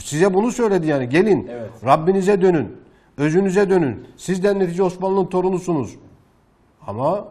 Size bunu söyledi yani. Gelin Evet. Rabbinize dönün. Özünüze dönün. Sizden netice Osmanlı'nın torunusunuz. Ama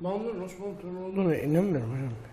Mahmut Osman torunu olduğunu inanmıyorum hocam.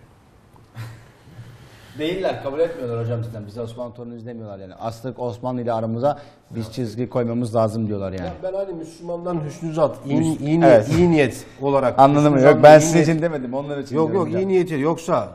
Değiller, kabul etmiyorlar hocam sizden. Bize Osmanlı torunu izlemiyorlar yani. Aslında Osmanlı ile aramıza biz çizgi koymamız lazım diyorlar yani. Ya ben hani Müslümanların hüsnü zat, iyi, Müs- iyi, niyet, Evet. iyi niyet olarak. Anladın mı? hüsnü Yok ben iyi sizin niyet- için demedim, onlar için Yok diyorum yok hocam. iyi niyeti yoksa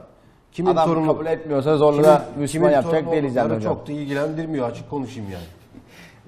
kimin Adam torunu kabul etmiyorsa zorla da Müslüman yapacak değiliz yani oldukları hocam. çok da ilgilendirmiyor açık konuşayım yani.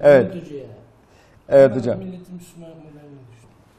Evet, Mülteci ya. evet Adam hocam. Milleti Müslüman.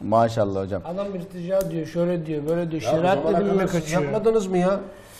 Maşallah hocam. Adam irtica diyor, şöyle diyor, böyle diyor. Ya Şeriat o zamana dedim mi kadar siz kaçıyor. yapmadınız mı ya?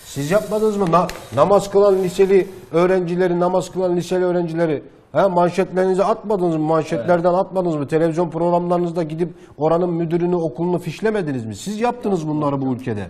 Siz yapmadınız mı? Na- namaz kılan liseli öğrencileri, namaz kılan liseli öğrencileri ha, manşetlerinize atmadınız mı? Manşetlerden atmadınız mı? Televizyon programlarınızda gidip oranın müdürünü, okulunu fişlemediniz mi? Siz yaptınız bunları bu ülkede.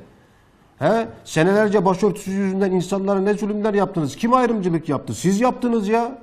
He? Senelerce başörtüsü yüzünden insanlara ne zulümler yaptınız? Kim ayrımcılık yaptı? Siz yaptınız ya.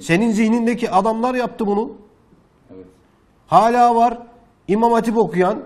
Senin zihnindeki adamlar yaptı bunu. Evet. Hala var. İmam Hatip okuyan,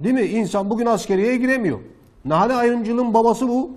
değil mi? İnsan bugün askeriyeye giremiyor. Nane ayrımcılığın babası bu.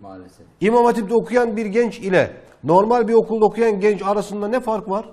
Maalesef. İmam Hatip'te okuyan bir genç ile normal bir okulda okuyan genç arasında ne fark var?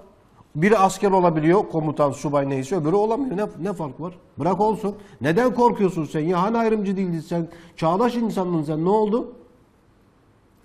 Biri asker olabiliyor, komutan, subay neyse, öbürü olamıyor. Ne, ne fark var? Bırak olsun. Neden korkuyorsun sen? Ya hani ayrımcı değildin sen? Çağdaş insandın sen. Ne oldu?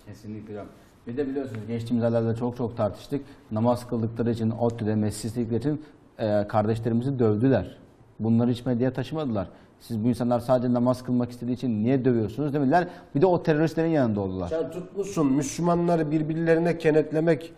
Kesinlikle. Bir de biliyorsunuz geçtiğimiz aylarda çok çok tartıştık. Namaz kıldıkları için, ODTÜ'de, mescitlikleri için e, kardeşlerimizi dövdüler. Bunları hiç medyaya taşımadılar. Siz bu insanlar sadece namaz kılmak istediği için niye dövüyorsunuz demediler. Bir de o teröristlerin yanında oldular. Sen tutmuşsun Müslümanları birbirlerine kenetlemek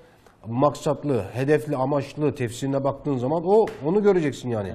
maksatlı, hedefli, amaçlı tefsirine baktığın zaman o onu göreceksin yani.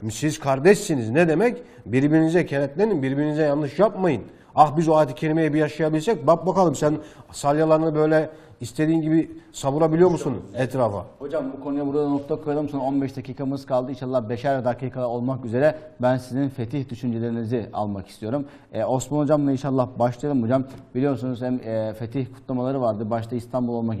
Siz kardeşsiniz. Ne demek? Birbirinize kenetlenin, birbirinize yanlış yapmayın. Ah biz o ayet-i kerimeyi bir yaşayabilsek bak bakalım sen salyalarını böyle istediğin gibi savurabiliyor musun etrafa? Hocam bu konuya burada nokta koyalım. Son 15 dakikamız kaldı. İnşallah 5'er dakika olmak üzere ben sizin fetih düşüncelerinizi almak istiyorum. Ee, Osman Hocam'la inşallah başlayalım hocam. Biliyorsunuz hem e, fetih kutlamaları vardı. Başta İstanbul olmak,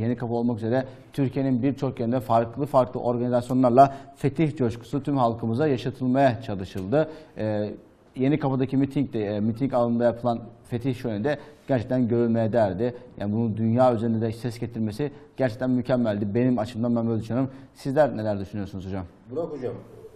Yenikapı olmak üzere Türkiye'nin birçok yerinde farklı farklı organizasyonlarla fetih coşkusu tüm halkımıza yaşatılmaya çalışıldı. Ee, Yeni Kapı'daki mitingde, e, miting alanında yapılan fetih şöleni gerçekten görülmeye değerdi. Yani bunu dünya üzerinde de ses getirmesi gerçekten mükemmeldi. Benim açımdan ben böyle düşünüyorum. Sizler neler düşünüyorsunuz hocam? Burak hocam,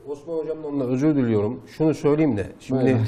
Osman hocamdan da özür diliyorum. Şunu söyleyeyim de. Şimdi Buyurun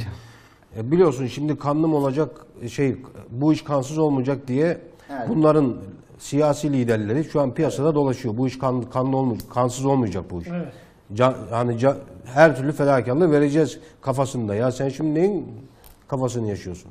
e, biliyorsun şimdi kanlım olacak şey bu iş kansız olmayacak diye Evet. bunların siyasi liderleri şu an piyasada dolaşıyor. Bu iş kan, kanlı olmayacak, kansız olmayacak bu iş. Evet. Can, hani ca- her türlü fedakarlığı vereceğiz kafasında. Ya sen şimdi neyin kafasını yaşıyorsun?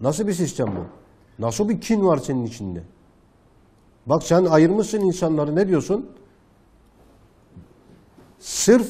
Nasıl bir sistem bu? Nasıl bir kin var senin içinde? Bak sen ayırmışsın insanları ne diyorsun? Sırf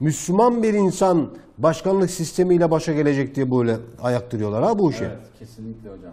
Müslüman bir insan başkanlık sistemiyle başa gelecek diye böyle ayaktırıyorlar ha bu işi. kesinlikle hocam.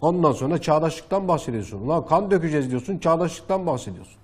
Ondan sonra çağdaşlıktan bahsediyorsun. Ulan kan dökeceğiz diyorsun, çağdaşlıktan bahsediyorsun.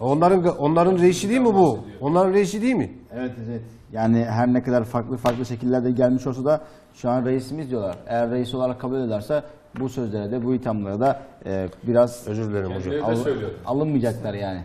Onların onların reisi değil mi bu? Onların reisi değil mi? Evet evet. Yani her ne kadar farklı farklı şekillerde gelmiş olsa da şu an reisimiz diyorlar. Eğer reis olarak kabul ederse bu sözlere de bu ithamlara da e, biraz Özür dilerim hocam. Al- alınmayacaklar yani.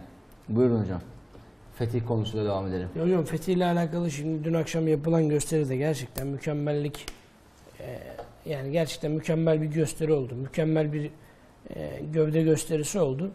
Buyurun hocam. Fetih konusuyla devam edelim. Ya Hocam Fethi ile alakalı şimdi dün akşam yapılan gösteri de gerçekten mükemmellik e, yani gerçekten mükemmel bir gösteri oldu. Mükemmel bir e, gövde gösterisi oldu.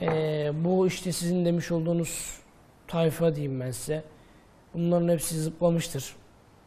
E, bu işte sizin demiş olduğunuz tayfa diyeyim ben size. Bunların hepsi zıplamıştır.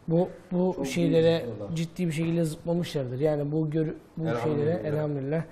Bu bu şeylere ciddi bir şekilde zıplamışlardır. Yani bu gör, bu şeylere elhamdülillah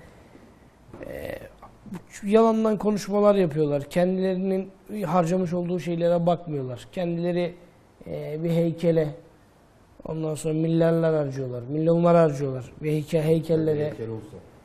e, şu yalandan konuşmalar yapıyorlar. Kendilerinin harcamış olduğu şeylere bakmıyorlar. Kendileri e, bir heykele ondan sonra milyarlar harcıyorlar. Milyonlar harcıyorlar. Ve heykel, heykellere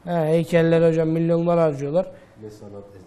he, heykellere hocam milyonlar harcıyorlar.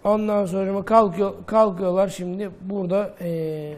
Ondan sonra kalkıyor, kalkıyorlar şimdi burada e,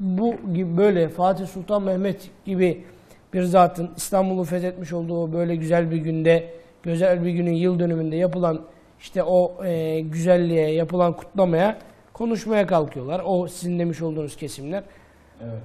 bu gibi böyle Fatih Sultan Mehmet gibi bir zatın İstanbul'u fethetmiş olduğu böyle güzel bir günde, güzel bir günün yıl dönümünde yapılan işte o e, güzelliğe, yapılan kutlamaya konuşmaya kalkıyorlar. O sizin demiş olduğunuz kesimler.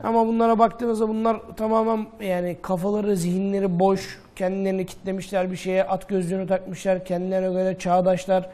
Ama bunlara baktığınızda bunlar tamamen yani kafaları, zihinleri boş, kendilerini kitlemişler bir şeye, at gözlüğünü takmışlar, kendilerine göre çağdaşlar,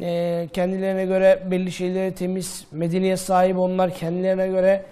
e, kendilerine göre belli şeyleri temiz, medeniyet sahibi onlar kendilerine göre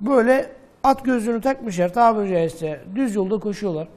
böyle at gözlüğünü takmışlar tabiri caizse düz yolda koşuyorlar.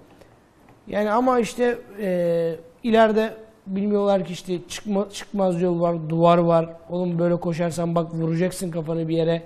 Yani ama işte e, ileride bilmiyorlar ki işte çıkma, çıkmaz yol var, duvar var. Oğlum böyle koşarsan bak vuracaksın kafanı bir yere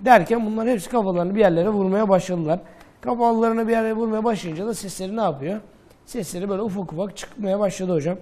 derken bunlar hepsi kafalarını bir yerlere vurmaya başladılar. Kafalarını bir yere vurmaya başlayınca da sesleri ne yapıyor? Sesleri böyle ufak ufak çıkmaya başladı hocam.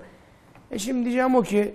E şimdi diyeceğim o ki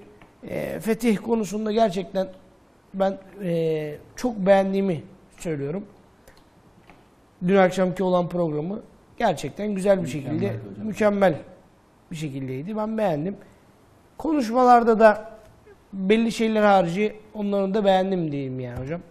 e, fetih konusunda gerçekten ben e, çok beğendiğimi söylüyorum. Dün akşamki olan programı gerçekten güzel bir şekilde Mükemmeldi hocam. mükemmel bir şekildeydi. Ben beğendim. Konuşmalarda da belli şeyler harici onların da beğendim diyeyim yani hocam.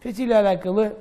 Fetih ile alakalı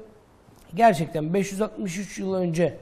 gerçekten 563 yıl önce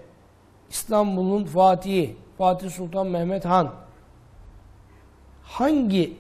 İstanbul'un Fatihi Fatih Sultan Mehmet Han hangi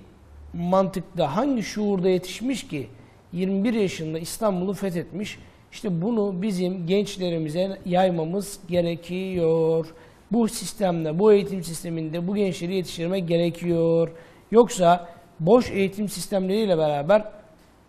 mantıkta, hangi şuurda yetişmiş ki 21 yaşında İstanbul'u fethetmiş. İşte bunu bizim gençlerimize yaymamız gerekiyor. Bu sistemde, bu eğitim sisteminde bu gençleri yetiştirmek gerekiyor. Yoksa boş eğitim sistemleriyle beraber,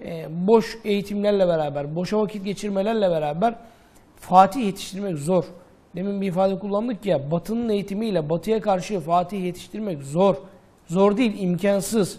e, boş eğitimlerle beraber, boşa vakit geçirmelerle beraber Fatih yetiştirmek zor. Demin bir ifade kullandık ya, Batı'nın eğitimiyle Batı'ya karşı Fatih yetiştirmek zor. Zor değil, imkansız.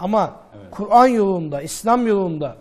Ama Kur'an yolunda, İslam yolunda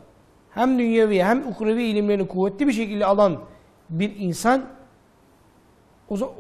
hem dünyevi hem ukrevi ilimlerini kuvvetli bir şekilde alan bir insan o zaman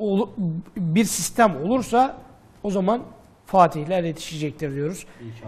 bir sistem olursa o zaman Fatihler yetişecektir diyoruz.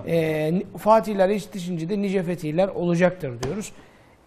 Ee, ni- Fatihler yetişince de nice fetihler olacaktır diyoruz.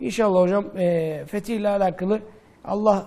İnşallah hocam e, fetihle alakalı Allah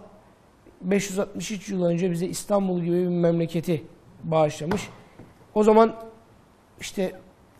563 yıl önce bize İstanbul gibi bir memleketi bağışlamış. O zaman işte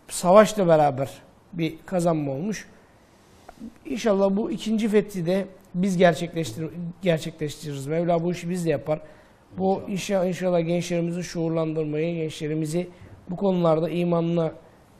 savaşla beraber bir kazanma olmuş. İnşallah bu ikinci fethi de biz gerçekleştir gerçekleştiririz. Mevla bu işi biz de yapar. Bu inşallah, inşallah gençlerimizi şuurlandırmayı, gençlerimizi bu konularda imanla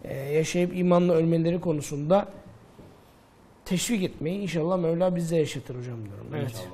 e, yaşayıp imanla ölmeleri konusunda teşvik etmeyi inşallah Mevla bize yaşatır hocam diyorum. Evet.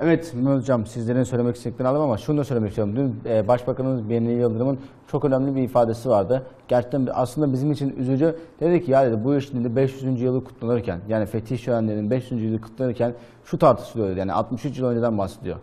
Evet Mehmet Hocam sizlerin söylemek istediklerini aldım ama şunu da söylemek istiyorum. Dün e, Başbakanımız Binali Yıldırım'ın çok önemli bir ifadesi vardı. Gerçekten aslında bizim için üzücü. Dedi ki ya dedi bu iş dedi 500. yılı kutlanırken yani Fetih Şölenlerinin 500. yılı kutlanırken şu tartışılıyor. Yani 63 yıl önceden bahsediyor.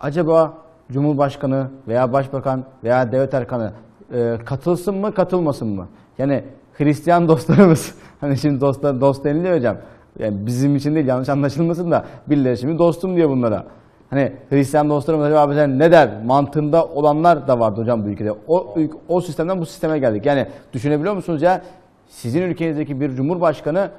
Acaba Cumhurbaşkanı veya Başbakan veya devlet erkanı e, katılsın mı katılmasın mı? Yani Hristiyan dostlarımız hani şimdi dostlar dost deniliyor hocam. Yani bizim için değil yanlış anlaşılmasın da birileri şimdi dostum diyor bunlara. Hani Hristiyan dostlarımız acaba bize ne der mantığında olanlar da vardı hocam bu ülkede. O, o sistemden bu sisteme geldik. Yani düşünebiliyor musunuz ya sizin ülkenizdeki bir cumhurbaşkanı,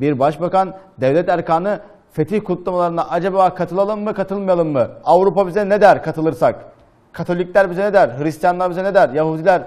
bir başbakan, devlet erkanı fetih kutlamalarına acaba katılalım mı katılmayalım mı? Avrupa bize ne der katılırsak? Katolikler bize ne der? Hristiyanlar bize ne der? Yahudiler,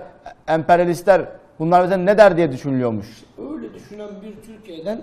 emperyalistler bunlar bize ne der diye düşünülüyormuş. Öyle düşünen bir Türkiye'den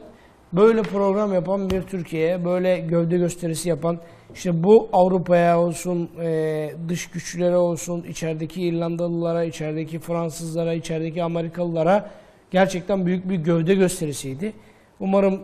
böyle program yapan bir Türkiye'ye böyle gövde gösterisi yapan işte bu Avrupa'ya olsun e, dış güçlere olsun içerideki İrlandalılara içerideki Fransızlara içerideki Amerikalılara gerçekten büyük bir gövde gösterisiydi. Umarım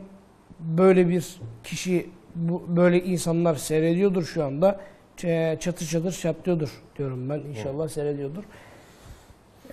böyle bir kişi bu, böyle insanlar seyrediyordur şu anda Ç- çatır çatlıyordur diyorum ben inşallah seyrediyordur.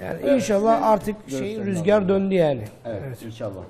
Yani inşallah artık şey rüzgar döndü yani. Evet, inşallah.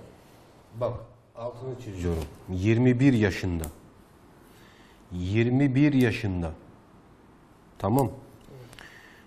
Bak altını çiziyorum. 21 yaşında. 21 yaşında. Tamam.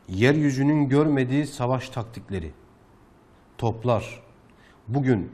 Yeryüzünün görmediği savaş taktikleri. Toplar. Bugün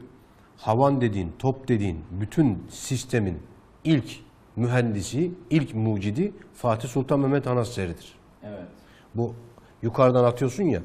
havan dediğin, top dediğin bütün sistemin ilk mühendisi, ilk mucidi Fatih Sultan Mehmet Han Hazretleri'dir. Evet. Bu yukarıdan atıyorsun ya.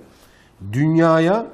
Dünyaya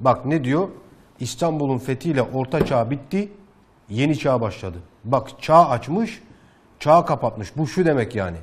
bak ne diyor? İstanbul'un fethiyle orta çağ bitti. Yeni çağ başladı. Bak çağ açmış, çağ kapatmış. Bu şu demek yani.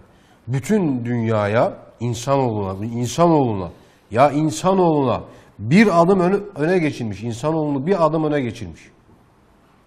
Bütün dünyaya, insanoğluna, insanoğluna ya insanoğluna bir adım öne, öne geçilmiş. İnsanoğlunu bir adım öne geçirmiş.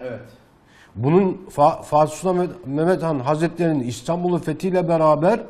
Evet. Bunun Fa- Fatih Sultan Mehmet- Han Hazretleri'nin İstanbul'un fethiyle beraber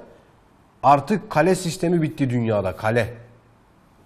artık kale sistemi bitti dünyada. Kale.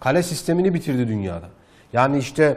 Kale sistemini bitirdi dünyada. Yani işte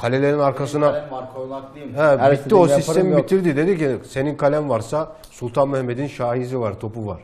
kalelerin arkasına Kalem var, koymak değil mi? he, Her bitti o sistemi yok. bitirdi. Dedi ki senin kalem varsa Sultan Mehmet'in şahizi var, topu var.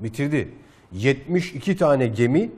Bitirdi. 72 tane gemi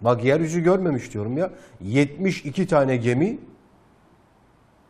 bak yeryüzü görmemiş diyorum ya. 72 tane gemi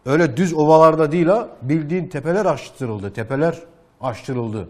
Öyle düz ovalarda değil ha. Bildiğin tepeler açtırıldı. Tepeler açtırıldı.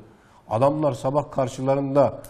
Adamlar sabah karşılarında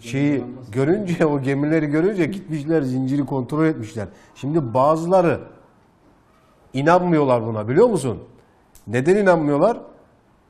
şeyi görünce o gemileri görünce gitmişler zinciri kontrol etmişler. Şimdi bazıları inanmıyorlar buna biliyor musun? Neden inanmıyorlar?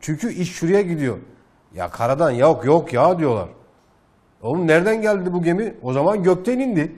Çünkü iş şuraya gidiyor. Ya karadan yok yok ya diyorlar. Oğlum nereden geldi bu gemi? O zaman gökten indi.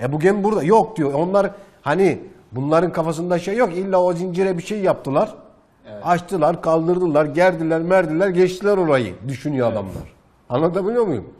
E bu gemi burada. Yok diyor. Onlar hani bunların kafasında şey yok. İlla o zincire bir şey yaptılar. Açtılar, kaldırdılar, gerdiler, merdiler, geçtiler orayı. Düşünüyor adamlar. Anlatabiliyor muyum?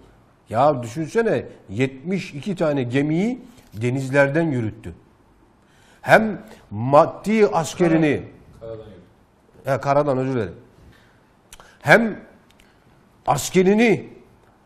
Ya düşünsene 72 tane gemiyi denizlerden yürüttü. Hem maddi askerini He, karadan özür dilerim. Hem askerini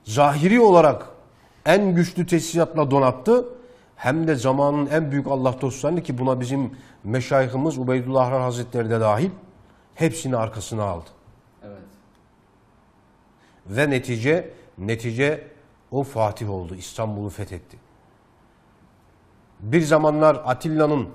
zahiri olarak en güçlü tesisatla donattı. Hem de zamanın en büyük Allah dostlarını ki buna bizim meşayihimiz Ubeydullah Hazretleri de dahil hepsini arkasına aldı. Evet. Ve netice netice o Fatih oldu. İstanbul'u fethetti. Bir zamanlar Atilla'nın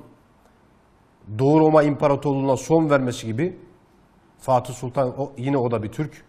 Doğu Roma İmparatorluğu'na son vermesi gibi Fatih Sultan o, yine o da bir Türk.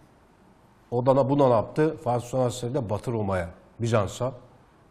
O da buna ne yaptı? Fatih Sultan Hazretleri de Batı Roma'ya, Bizans'a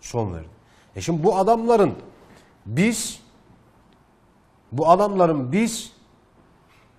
son verdi. E şimdi bu adamların biz bu adamların biz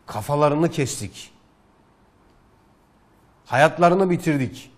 kafalarını kestik. Hayatlarını bitirdik.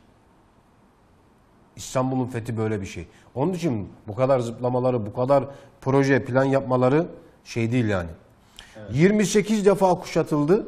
İstanbul'un fethi böyle bir şey. Onun için bu kadar zıplamaları, bu kadar proje, plan yapmaları şey değil yani. 28 defa kuşatıldı.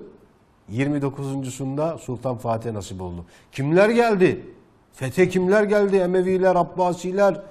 29.sunda Sultan Fatih'e nasip oldu. Kimler geldi? Fethe kimler geldi? Emeviler, Abbasiler.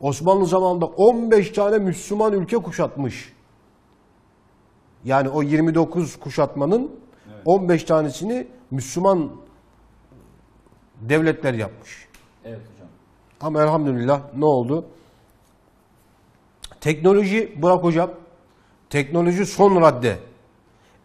Osmanlı zamanında 15 tane Müslüman ülke kuşatmış. Yani o 29 kuşatmanın 15 tanesini Müslüman devletler yapmış. Evet hocam. Ama elhamdülillah ne oldu? Teknoloji bırak hocam. Teknoloji son radde.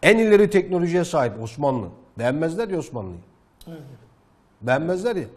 En ileri teknolojiye sahip Osmanlı. Beğenmezler ya Osmanlı'yı. Beğenmezler ya.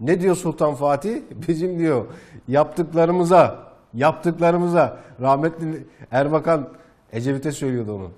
Ne diyor Sultan Fatih? Bizim diyor yaptıklarımıza, yaptıklarımıza rahmetli Erbakan Ecevit'e söylüyordu onu.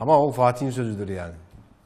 Ama o Fatih'in sözüdür yani.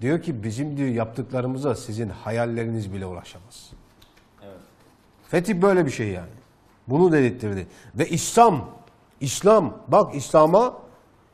Diyor ki bizim diyor yaptıklarımıza sizin hayalleriniz bile ulaşamaz. Fetih böyle bir şey yani. Bunu dedirttirdi. Ve İslam, İslam, bak İslam'a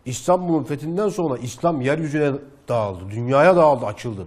İstanbul'un fethinden sonra İslam yeryüzüne dağıldı. Dünyaya dağıldı, açıldı.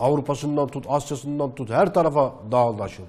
Avrupa'sından tut, Asya'sından tut, her tarafa dağıldı, açıldı.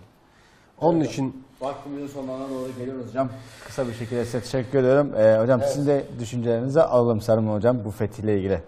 Onun için Vaktimizin sonlarına doğru geliyoruz hocam. Kısa bir şekilde size teşekkür ediyorum. Ee, hocam sizin de düşüncelerinizi alalım Sarım hocam bu fethiyle ilgili.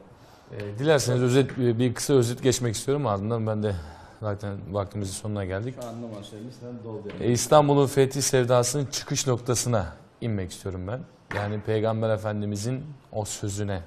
E, dilerseniz özet bir kısa özet geçmek istiyorum ardından ben de Zaten vaktimizin sonuna geldik. Şu an numara söylemişsen doldu. E, İstanbul'un fethi sevdasının çıkış noktasına inmek istiyorum ben. Yani Peygamber Efendimizin o sözüne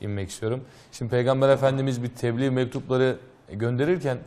inmek istiyorum. Şimdi Peygamber Efendimiz bir tebliğ mektupları gönderirken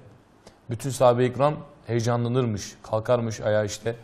bütün sahabe-i ikram heyecanlanırmış, kalkarmış ayağa işte.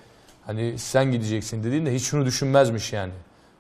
Hani sen gideceksin dediğinde hiç şunu düşünmezmiş yani.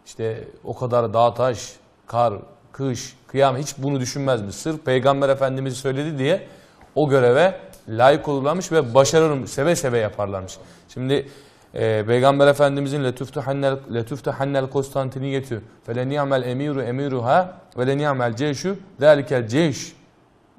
İşte o kadar dağ taş, kar, kış, kıyam hiç bunu düşünmezmiş. Sırf Peygamber Efendimiz söyledi diye o göreve layık olurlarmış ve başarırım, seve seve yaparlarmış. Şimdi e, Peygamber Efendimizin letüftehannel Konstantiniyetü fe le ni'mel emiru emiruha ve le ni'mel ceyşu zalikel ceyş.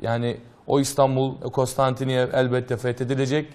Yani o İstanbul, Konstantiniye elbette fethedilecek.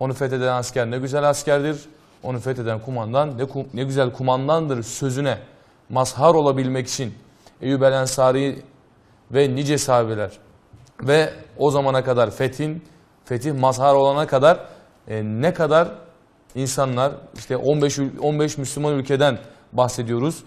Onu fetheden asker ne güzel askerdir. Onu fetheden kumandan ne, ne güzel kumandandır sözüne mazhar olabilmek için Eyyub el Ensari ve nice sahabeler ve o zamana kadar fethin, fetih mazhar olana kadar e, ne kadar insanlar işte 15 ül- 15 Müslüman ülkeden bahsediyoruz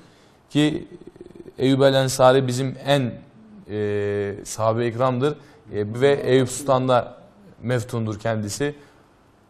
ki Eyyub el Ensari bizim en e, sahabe ikramdır E, ve Eyüp Sultan'da meftundur kendisi.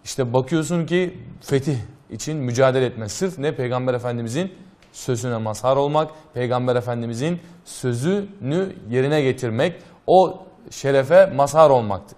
İşte bakıyorsun ki fetih için mücadele etmez. Sırf ne? Peygamber Efendimizin sözüne mazhar olmak, Peygamber Efendimizin sözünü yerine getirmek, o şerefe mazhar olmaktı.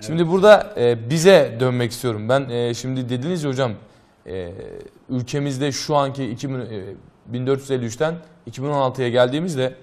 Şimdi burada e, bize dönmek istiyorum. Ben e, şimdi dediniz ya hocam, e, ülkemizde şu anki 2000, e, 1453'ten 2016'ya geldiğimizde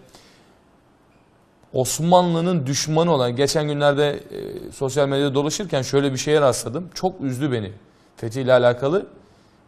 Osmanlı'nın düşmanı olan, geçen günlerde e, sosyal medyada dolaşırken şöyle bir şeye rastladım. Çok üzdü beni. Fetih ile alakalı.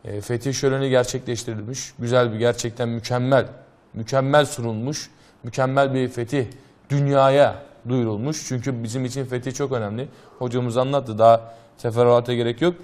E, fetih şöleni gerçekleştirilmiş. Güzel bir, gerçekten mükemmel, mükemmel sunulmuş. Mükemmel bir fetih dünyaya duyurulmuş. Çünkü bizim için fetih çok önemli. Hocamız anlattı daha teferruata gerek yok.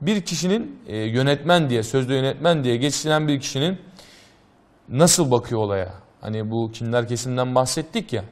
Bir kişinin e, yönetmen diye, sözde yönetmen diye geçilen bir kişinin nasıl bakıyor olaya? Hani bu kinler kesimden bahsettik ya.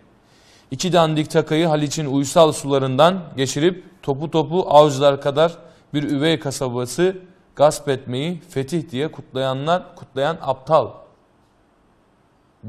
İki dandik takayı Haliç'in uysal sularından geçirip topu topu avcılar kadar bir üvey kasabası gasp etmeyi fetih diye kutlayanlar, kutlayan aptal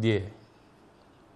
diye.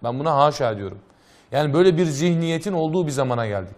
Ben buna haşa diyorum. Yani böyle bir zihniyetin olduğu bir zamana geldik.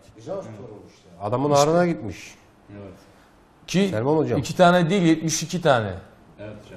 Adamın ağrına gitmiş. Ki Selman hocam. iki tane değil 72 tane.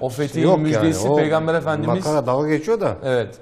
O fethihin müjdesi O Peygamber Efendimiz. Makara dalga geçiyor da. Evet.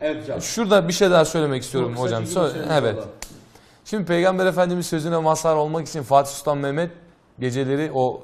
Evet hocam. Şurada bir şey daha söylemek istiyorum Çok hocam. Söyle- süremiz evet. oldu. Şimdi Peygamber Efendimiz sözüne mazhar olmak için Fatih Sultan Mehmet geceleri o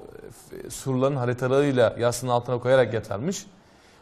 surların haritalarıyla yastığın altına koyarak yatarmış.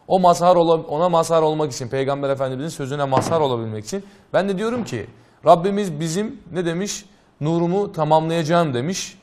O mazhar ona mazhar olmak için Peygamber Efendimizin sözüne mazhar olabilmek için ben de diyorum ki Rabbimiz bizim ne demiş? Nurumu tamamlayacağım demiş.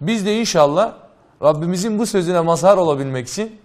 Biz de inşallah Rabbimizin bu sözüne mazhar olabilmek için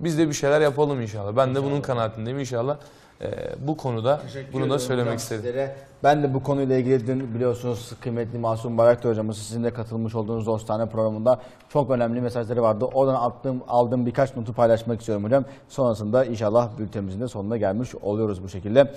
biz de bir şeyler yapalım inşallah. Ben de bunun kanaatindeyim inşallah. Ee, bu konuda Teşekkür bunu da söylemek hocam istedim. sizlere. Ben de bu konuyla ilgili dün biliyorsunuz kıymetli Masum Baraktar hocamız sizin de katılmış olduğunuz dostane programında çok önemli mesajları vardı. Oradan attığım, aldığım birkaç notu paylaşmak istiyorum hocam. Sonrasında inşallah bültenimizin de sonuna gelmiş oluyoruz bu şekilde.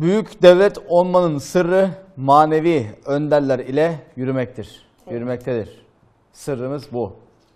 Büyük devlet olmanın sırrı manevi önderler ile yürümektir. Yürümektedir. Sırrımız bu.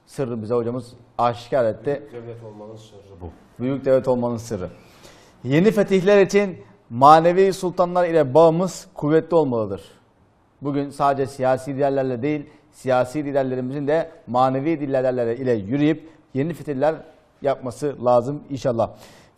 Sırrı bize hocamız aşikar etti. Devlet olmanın sırrı bu. Büyük devlet olmanın sırrı. Yeni fetihler için manevi sultanlar ile bağımız kuvvetli olmalıdır. Bugün sadece siyasi liderlerle değil, siyasi liderlerimizin de manevi liderlerle ile yürüyüp yeni fetihler yapması lazım inşallah.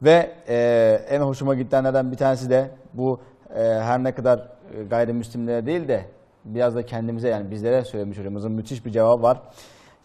Ve e, en hoşuma gidenlerden bir tanesi de bu e, her ne kadar e, gayrimüslimlere değil de biraz da kendimize yani bizlere söylemiş hocamızın müthiş bir cevabı var.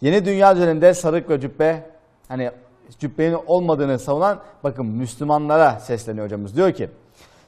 Yeni dünya üzerinde sarık ve cübbe hani cübbenin olmadığını savunan bakın Müslümanlara sesleniyor hocamız. Diyor ki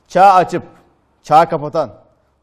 çağ açıp çağ kapatan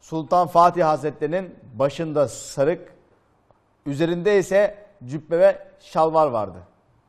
Sultan Fatih Hazretleri'nin başında sarık üzerinde ise cübbe ve şalvar vardı.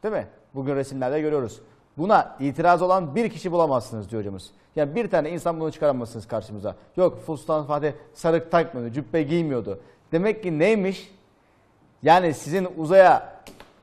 Değil mi? Bugün resimlerde görüyoruz. Buna itiraz olan bir kişi bulamazsınız diyor hocamız. Yani bir tane insan bunu çıkaramazsınız karşımıza. Yok Sultan Fatih sarık takmıyordu, cübbe giymiyordu. Demek ki neymiş? Yani sizin uzaya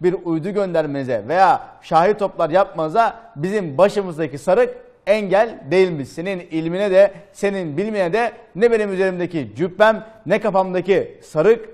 bir uydu göndermenize veya şahit toplar yapmanıza bizim başımızdaki sarık engel değilmiş. Senin ilmine de senin bilmine de ne benim üzerimdeki cübbem ne kafamdaki sarık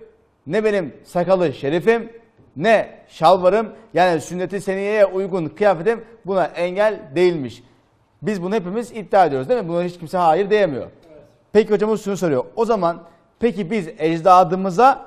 ne benim sakalı şerifim ne şalvarım yani sünnet-i seniyeye uygun kıyafetim buna engel değilmiş. Biz bunu hepimiz iddia ediyoruz değil mi? Buna hiç kimse hayır diyemiyor. Peki hocamız şunu soruyor. O zaman peki biz ecdadımıza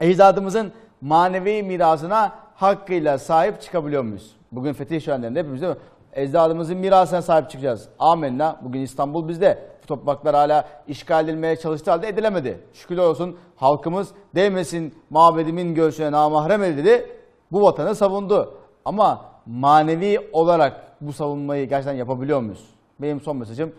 ecdadımızın manevi mirasına hakkıyla sahip çıkabiliyor muyuz? Bugün fetih şölenlerinde hepimiz değil mi? Ecdadımızın mirasına sahip çıkacağız. Amenna. Bugün İstanbul bizde. Topraklar hala işgal edilmeye çalıştığı halde edilemedi. Şükürler olsun halkımız değmesin mabedimin göğsüne namahrem dedi. Bu vatanı savundu. Ama manevi olarak bu savunmayı gerçekten yapabiliyor muyuz? Benim son mesajım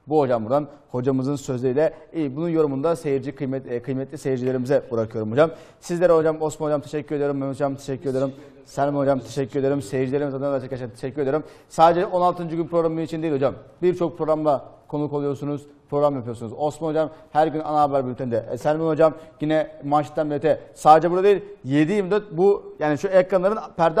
bu hocam buradan hocamızın sözleriyle iyi, bunun yorumunu da seyirci kıymet, e, kıymetli seyircilerimize bırakıyorum hocam. Sizlere hocam Osman hocam teşekkür ediyorum. Mehmet hocam teşekkür ederim. Selma hocam teşekkür ederim. Seyircilerimiz adına teşekkür ederim. Sadece 16. gün programı için değil hocam. Birçok programda konuk oluyorsunuz, program yapıyorsunuz. Osman hocam her gün ana haber bülteninde. E, Selman hocam yine manşetten millete. Sadece burada değil 7-24 bu yani şu ekranların perde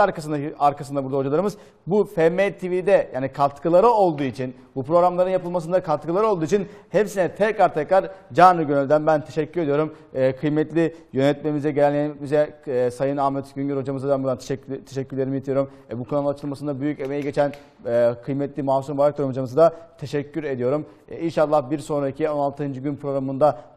arkasındaki arkasında burada hocalarımız bu FM TV'de yani katkıları olduğu için bu programların yapılmasında katkıları olduğu için hepsine tekrar tekrar canı gönülden ben teşekkür ediyorum. E, kıymetli yönetmemize, gelenlerimize, e, Sayın Ahmet Güngör hocamıza da buradan teşekkür, teşekkürlerimi iletiyorum. E, bu kanalın açılmasında büyük emeği geçen e, kıymetli Masum Bayraktar hocamıza da teşekkür ediyorum. E, inşallah bir sonraki 16. gün programında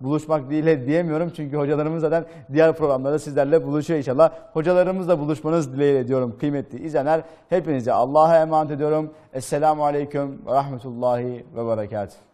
buluşmak dileğiyle diyemiyorum. Çünkü hocalarımız zaten diğer programlarda sizlerle buluşuyor inşallah. Hocalarımızla buluşmanız dileğiyle diyorum kıymetli izleyenler. Hepinize Allah'a emanet ediyorum. Esselamu Aleyküm ve Rahmetullahi ve Berekatuhu.